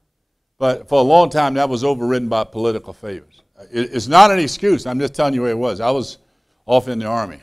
but for a long time that was overridden by political favors. It, it's not an excuse. I'm just telling you where it was. I was off in the army.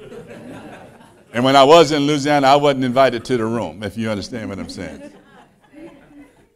and when I was in Louisiana, I wasn't invited to the room, if you understand what I'm saying.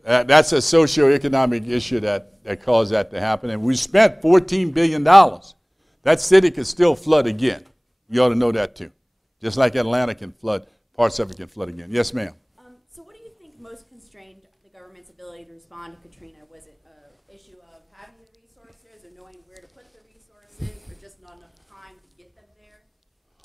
That's a socioeconomic issue that, that caused that to happen. And we spent $14 billion. That city could still flood again. You ought to know that too. Just like Atlanta can flood, parts of it can flood again. Yes, ma'am. Um, so what do you think most constrained the government's ability to respond to Katrina? Was it an issue of having the resources or knowing where to put the resources or just not enough time to get them there?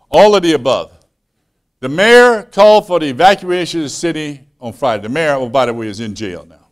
All of the above. The mayor called for the evacuation of the city on Friday. The mayor, oh, by the way, is in jail now.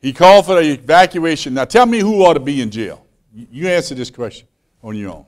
He called for the evacuation. Now tell me who ought to be in jail. You answer this question on your own.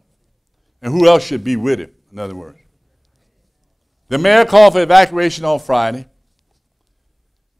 And who else should be with him, in other words. The mayor called for evacuation on Friday.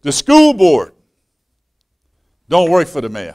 The school board don't work for the mayor.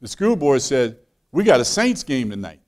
The school board said, we got a Saints game tonight.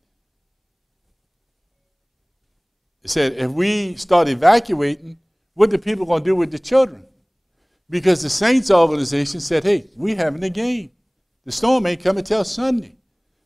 It said, if we start evacuating, what the people going to do with the children? Because the Saints organization said, hey, we having a game. The storm ain't coming till Sunday.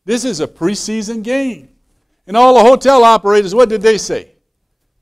This is a preseason game. And all the hotel operators, what did they say?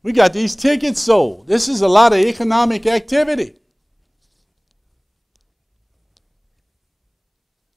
We got these tickets sold. This is a lot of economic activity.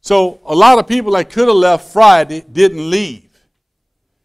So a lot of people that could have left Friday didn't leave.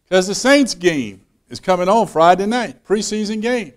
Because the Saints game. is coming on Friday night, preseason game.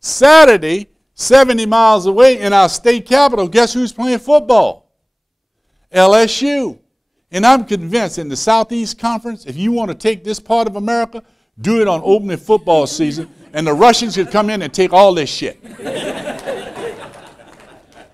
Saturday, 70 miles away in our state capital, guess who's playing football? LSU. And I'm convinced in the Southeast Conference, if you want to take this part of America, do it on opening football season, and the Russians could come in and take all this shit.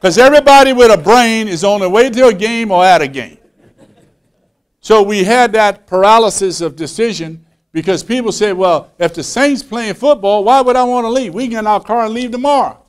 Because everybody with a brain is on their way to a game or at a game. So we had that paralysis of decision because people said, well, if the Saints playing football, why would I want to leave? We can get in our car and leave tomorrow.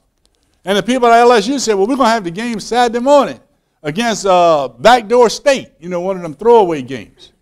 And the people at LSU said, well, we're going to have the game Saturday morning against uh, Backdoor State, you know, one of them throwaway games.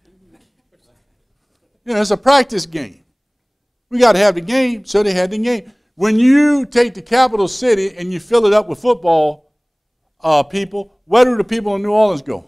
You know, it's a practice game. We got to have the game, so they had the game. When you take the capital city and you fill it up with football uh, people, where do the people in New Orleans go?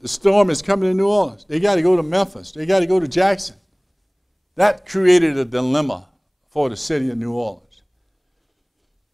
The storm is coming to New Orleans. They got to go to Memphis. They got to go to Jackson. That created a dilemma for the city of New Orleans.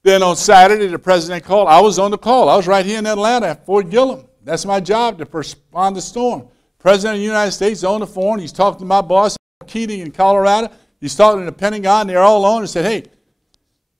Then on Saturday, the president called. I was on the call. I was right here in Atlanta at Fort Gillem. That's my job to respond to storm. President of the United States on the phone. He's talking to my boss, Keating, in Colorado. He's talking to the Pentagon. They're all on and said, hey,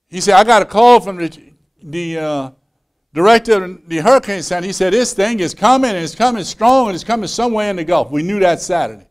he said, I got a call from the, the uh, director of the Hurricane Center. He said, this thing is coming, and it's coming strong, and it's coming somewhere in the Gulf. We knew that Saturday.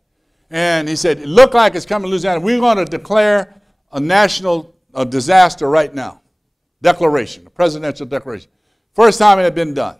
And he said, it looked like it's coming to Louisiana. We're going to declare a national a disaster right now declaration, a presidential declaration. First time it had been done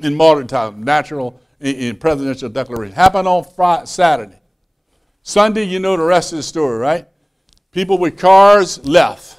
in modern times, natural in, in presidential declaration. Happened on Friday, Saturday. Sunday, you know the rest of the story, right? People with cars left.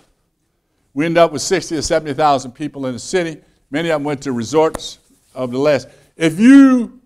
We ended up with 60 or 70,000 people in the city. Many of them went to resorts of the last. If you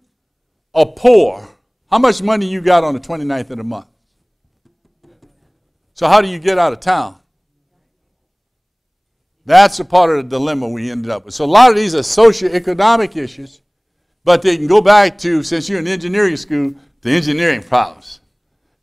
are poor, how much money you got on the 29th of the month? So how do you get out of town? That's a part of the dilemma we ended up with. So a lot of these are socioeconomic issues, but they can go back to, since you're in engineering school, the engineering problems.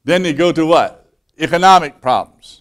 Then they go to what? Economic problems.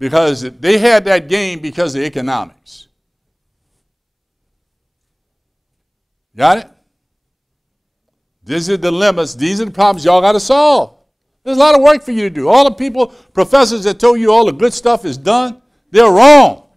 Because they had that game because of economics. Got it? These are the dilemmas. These are the problems y'all got to solve. There's a lot of work for you to do. All the people, professors that told you all the good stuff is done, they're wrong.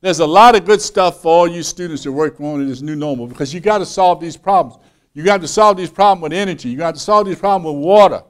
There's a lot of good stuff for all you students that work on in this new normal because you got to solve these problems. You got to solve these problems with energy. You got to solve these problems with water.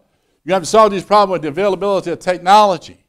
You have to solve these problems with the availability of technology.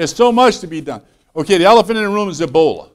There's so much to be done. Okay, the elephant in the room is Ebola.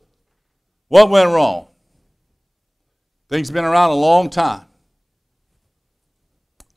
What went wrong? Things have been around a long time.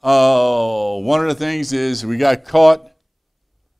Uh, one of the things is we got caught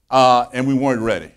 uh, and we weren't ready.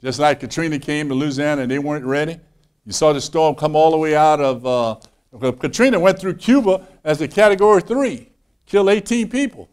Just like Katrina came to Louisiana and they weren't ready. You saw the storm come all the way out of, uh, Katrina went through Cuba as a category three, killed 18 people.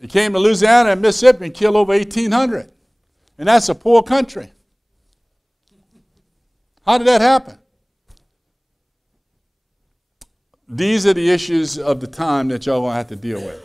It came to Louisiana and Mississippi and killed over 1,800. And that's a poor country. How did that happen? These are the issues of the time that y'all going to have to deal with.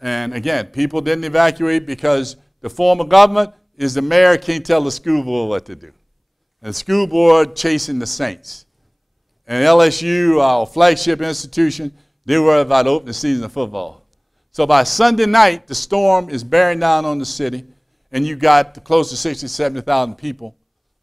And again, people didn't evacuate because the form of government is the mayor can't tell the school board what to do. And the school board chasing the Saints. And LSU, our flagship institution, they were about to open the season of football. So by Sunday night, the storm is bearing down on the city, and you got close to 60, 70,000 people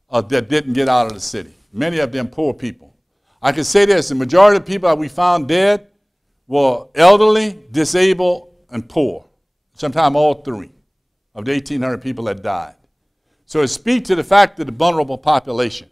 uh, that didn't get out of the city. Many of them poor people. I can say this, the majority of people that we found dead were elderly, disabled, and poor. Sometimes all three of the 1,800 people that died. So it speaks to the fact of the vulnerable population.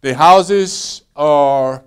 The houses are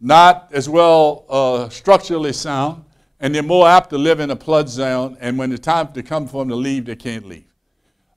not as well uh, structurally sound, and they're more apt to live in a flood zone, and when the time to come for them to leave, they can't leave.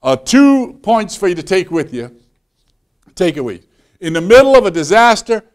Uh, two points for you to take with you, takeaways. In the middle of a disaster,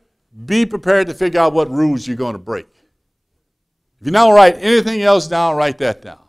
be prepared to figure out what rules you're going to break. If you don't write anything else down, write that down.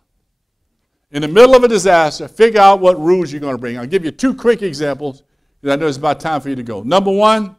In the middle of a disaster, figure out what rules you're going to bring. I'll give you two quick examples because I know it's about time for you to go. Number one,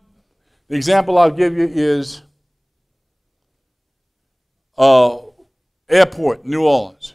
the example I'll give you is uh, airport, New Orleans.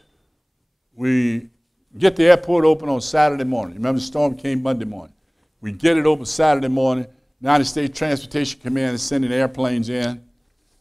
We get the airport open on Saturday morning. Remember, the storm came Monday morning. We get it open Saturday morning. United States Transportation Command is sending airplanes in.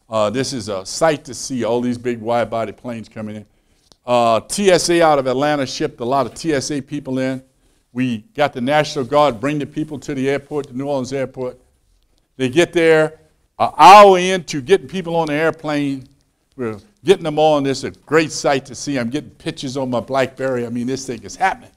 Uh, this is a sight to see, all these big wide body planes coming in. Uh, TSA out of Atlanta shipped a lot of TSA people in. We got the National Guard bring the people to the airport, the New Orleans airport. They get there, an hour into getting people on the airplane. We're getting them on. It's a great sight to see. I'm getting pictures on my Blackberry. I mean, this thing is happening.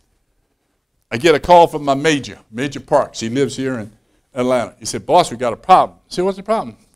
I get a call from my major, Major Parks. He lives here in Atlanta. He said, Boss, we got a problem. I said, What's the problem? He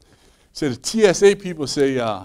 said, The TSA people say uh,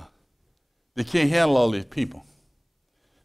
they can't handle all these people.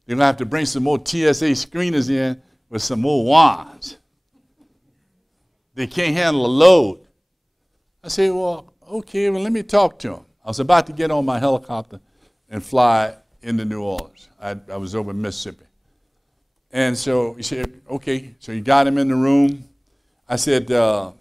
They're going to have to bring some more TSA screeners in with some more wands. They can't handle the load. I said, Well, okay, well, let me talk to them. I was about to get on my helicopter and fly into New Orleans. I, I was over in Mississippi. And so he said, okay. So he got him in the room. I said, uh,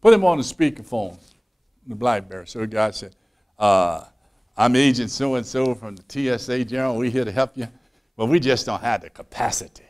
put him on the speakerphone, the Blackberry. So the guy said, uh, I'm Agent so-and-so from the TSA General. We're here to help you. But we just don't have the capacity.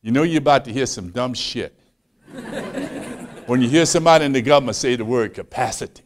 You know you're about to hear some dumb shit. when you hear somebody in the government say the word capacity,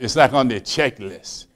it's like on their checklist.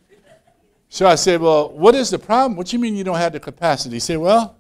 So I said, Well, what is the problem? What you mean you don't have the capacity? He said, Well,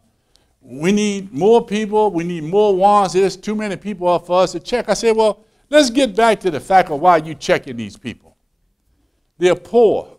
we need more people. We need more wands. There's too many people for us to check. I said, Well, let's get back to the fact of why you're checking these people. They're poor.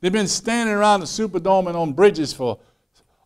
They've been standing around the Superdome and on bridges for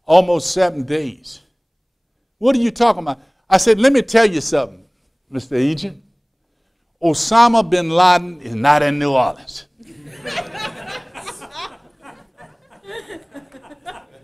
almost seven days. What are you talking about? I said, Let me tell you something, Mr. Agent. Osama bin Laden is not in New Orleans.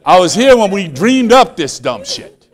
I was here when we dreamed up this dumb shit.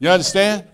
You understand?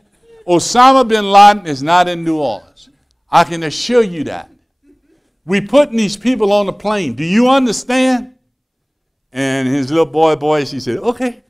Osama bin Laden is not in New Orleans. I can assure you that. We putting these people on the plane. Do you understand? And his little boy boy, he said, okay.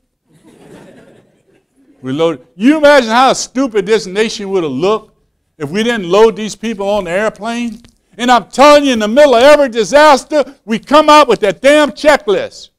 we loaded. You imagine how stupid this nation would have looked if we didn't load these people on the airplane? And I'm telling you, in the middle of every disaster, we come out with that damn checklist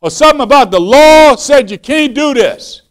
or something about the law said you can't do this.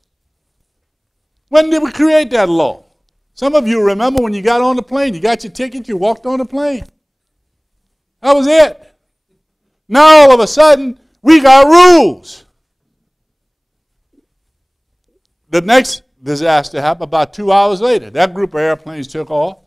When did we create that law? Some of you remember when you got on the plane, you got your ticket, you walked on the plane. That was it. Now all of a sudden, we got rules. The next disaster happened about two hours later. That group of airplanes took off.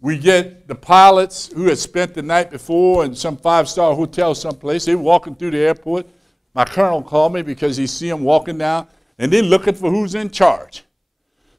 We get the pilots who had spent the night before in some five star hotel someplace. They were walking through the airport. My colonel called me because he see him walking down and they're looking for who's in charge.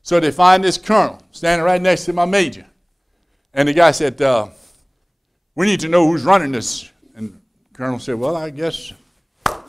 So they find this colonel standing right next to my major. And the guy said, uh, we need to know who's running this. And the colonel said, well, I guess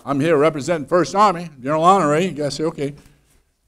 I'm here representing First Army, General Honoré. The guy said, okay.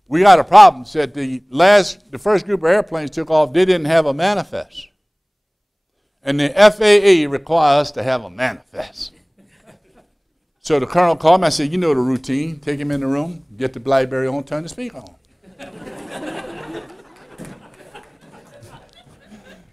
We got a problem. Said the last, the first group of airplanes took off, they didn't have a manifest. And the FAA requires us to have a manifest. So the colonel called me. I said, You know the routine. Take him in the room, get the Blackberry on, turn the speaker on.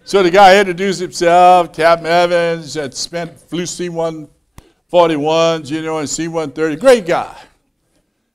so the guy introduced himself, Captain Evans, had spent, flew C 141s, you know, and C 130. Great guy.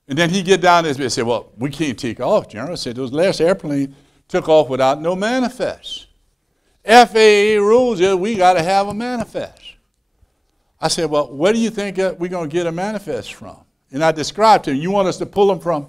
And then he get down there and said, Well, we can't take off, General. I said, Those last airplanes took off without no manifest. FAA rules is we got to have a manifest. I said, Well, where do you think we're going to get a manifest from? And I described to him, You want us to pull them from?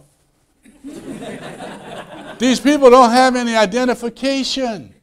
These people don't have any identification.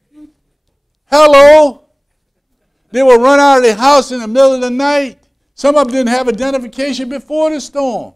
Hello? They will run out of the house in the middle of the night. Some of them didn't have identification before the storm.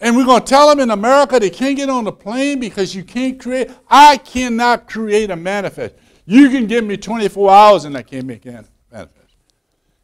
And we're going to tell them in America they can't get on the plane because you can't create. I cannot create a manifest. You can give me 24 hours and I can't make a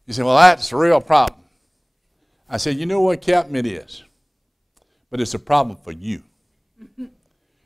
He said, Well, that's a real problem. I said, You know what, Captain? It is. But it's a problem for you.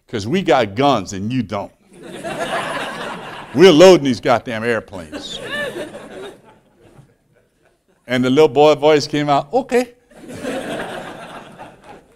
Because we got guns and you don't. We're loading these goddamn airplanes. And the little boy voice came out, Okay.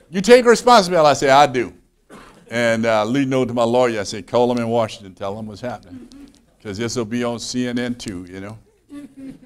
you take responsibility. I said, I do. And uh, lead note to my lawyer, I said, call him in Washington, tell him what's happening. Because this will be on CNN too, you know.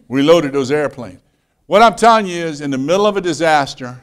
We loaded those airplanes. What I'm telling you is, in the middle of a disaster,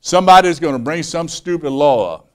somebody's going to bring some stupid law up.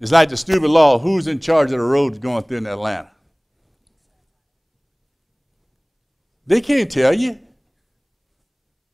It's like the stupid law who's in charge of the roads going through in Atlanta? They can't tell you.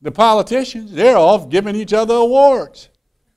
The politicians, they're off giving each other awards.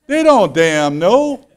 They don't damn know.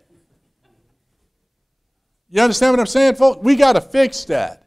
You understand what I'm saying, folks? We got to fix that.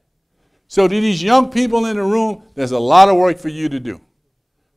So, to these young people in the room, there's a lot of work for you to do.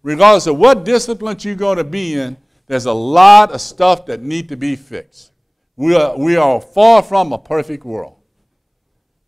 Regardless of what discipline you're going to be in, there's a lot of stuff that need to be fixed. We are, we are far from a perfect world.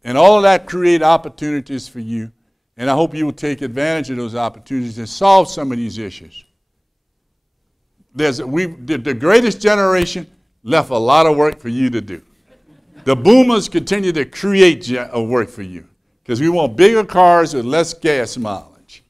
And all of that create opportunities for you. And I hope you will take advantage of those opportunities and solve some of these issues. There's, we, the, the greatest generation left a lot of work for you to do. The boomers continue to create a uh, work for you because we want bigger cars with less gas mileage.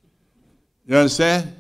You understand?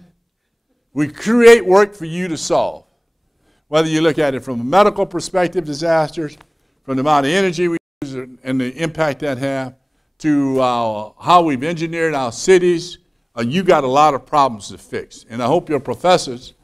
We create work for you to solve. Whether you look at it from a medical perspective, disasters, from the amount of energy we use and the impact that have, to how we've engineered our cities, uh, you got a lot of problems to fix. And I hope your professors,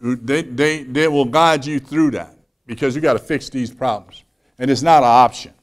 they, they, they will guide you through that because you got to fix these problems. And it's not an option.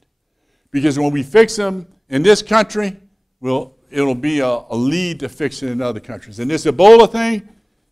Because when we fix them in this country, we'll, it'll be a, a lead to fix it in other countries. And this Ebola thing,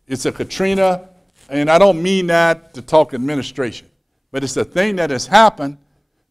it's a Katrina, and I don't mean that to talk administration, but it's a thing that has happened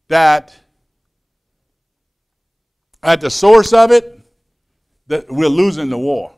that at the source of it, that we're losing the war.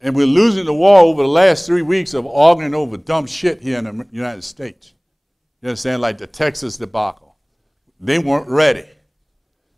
And we're losing the war over the last three weeks of arguing over dumb shit here in the United States. You understand? Like the Texas debacle. They weren't ready.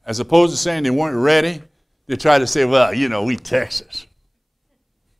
As opposed to saying they weren't ready, they try to say, well, you know, we Texas.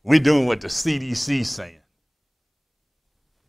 We doing what the CDC's saying.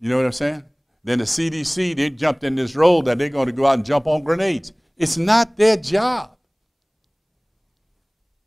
You know what I'm saying? Then the CDC, they jumped in this role that they're going to go out and jump on grenades. It's not their job.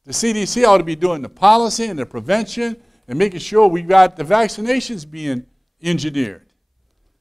The CDC ought to be doing the policy and the prevention and making sure we got the vaccinations being engineered.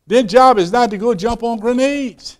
Their job is not to go jump on grenades.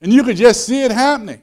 And you could just see it happening.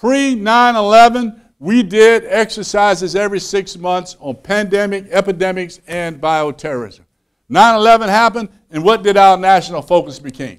Pre 9 11, we did exercises every six months on pandemic, epidemics, and bioterrorism. 9 11 happened, and what did our national focus become?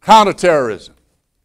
Counterterrorism.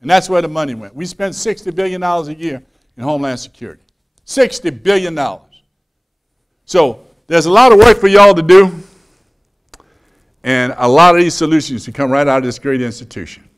And that's where the money went. We spent $60 billion a year in Homeland Security. $60 billion. So there's a lot of work for y'all to do. And a lot of these solutions can come right out of this great institution.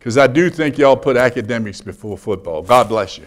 Because I do think y'all put academics before football. God bless you.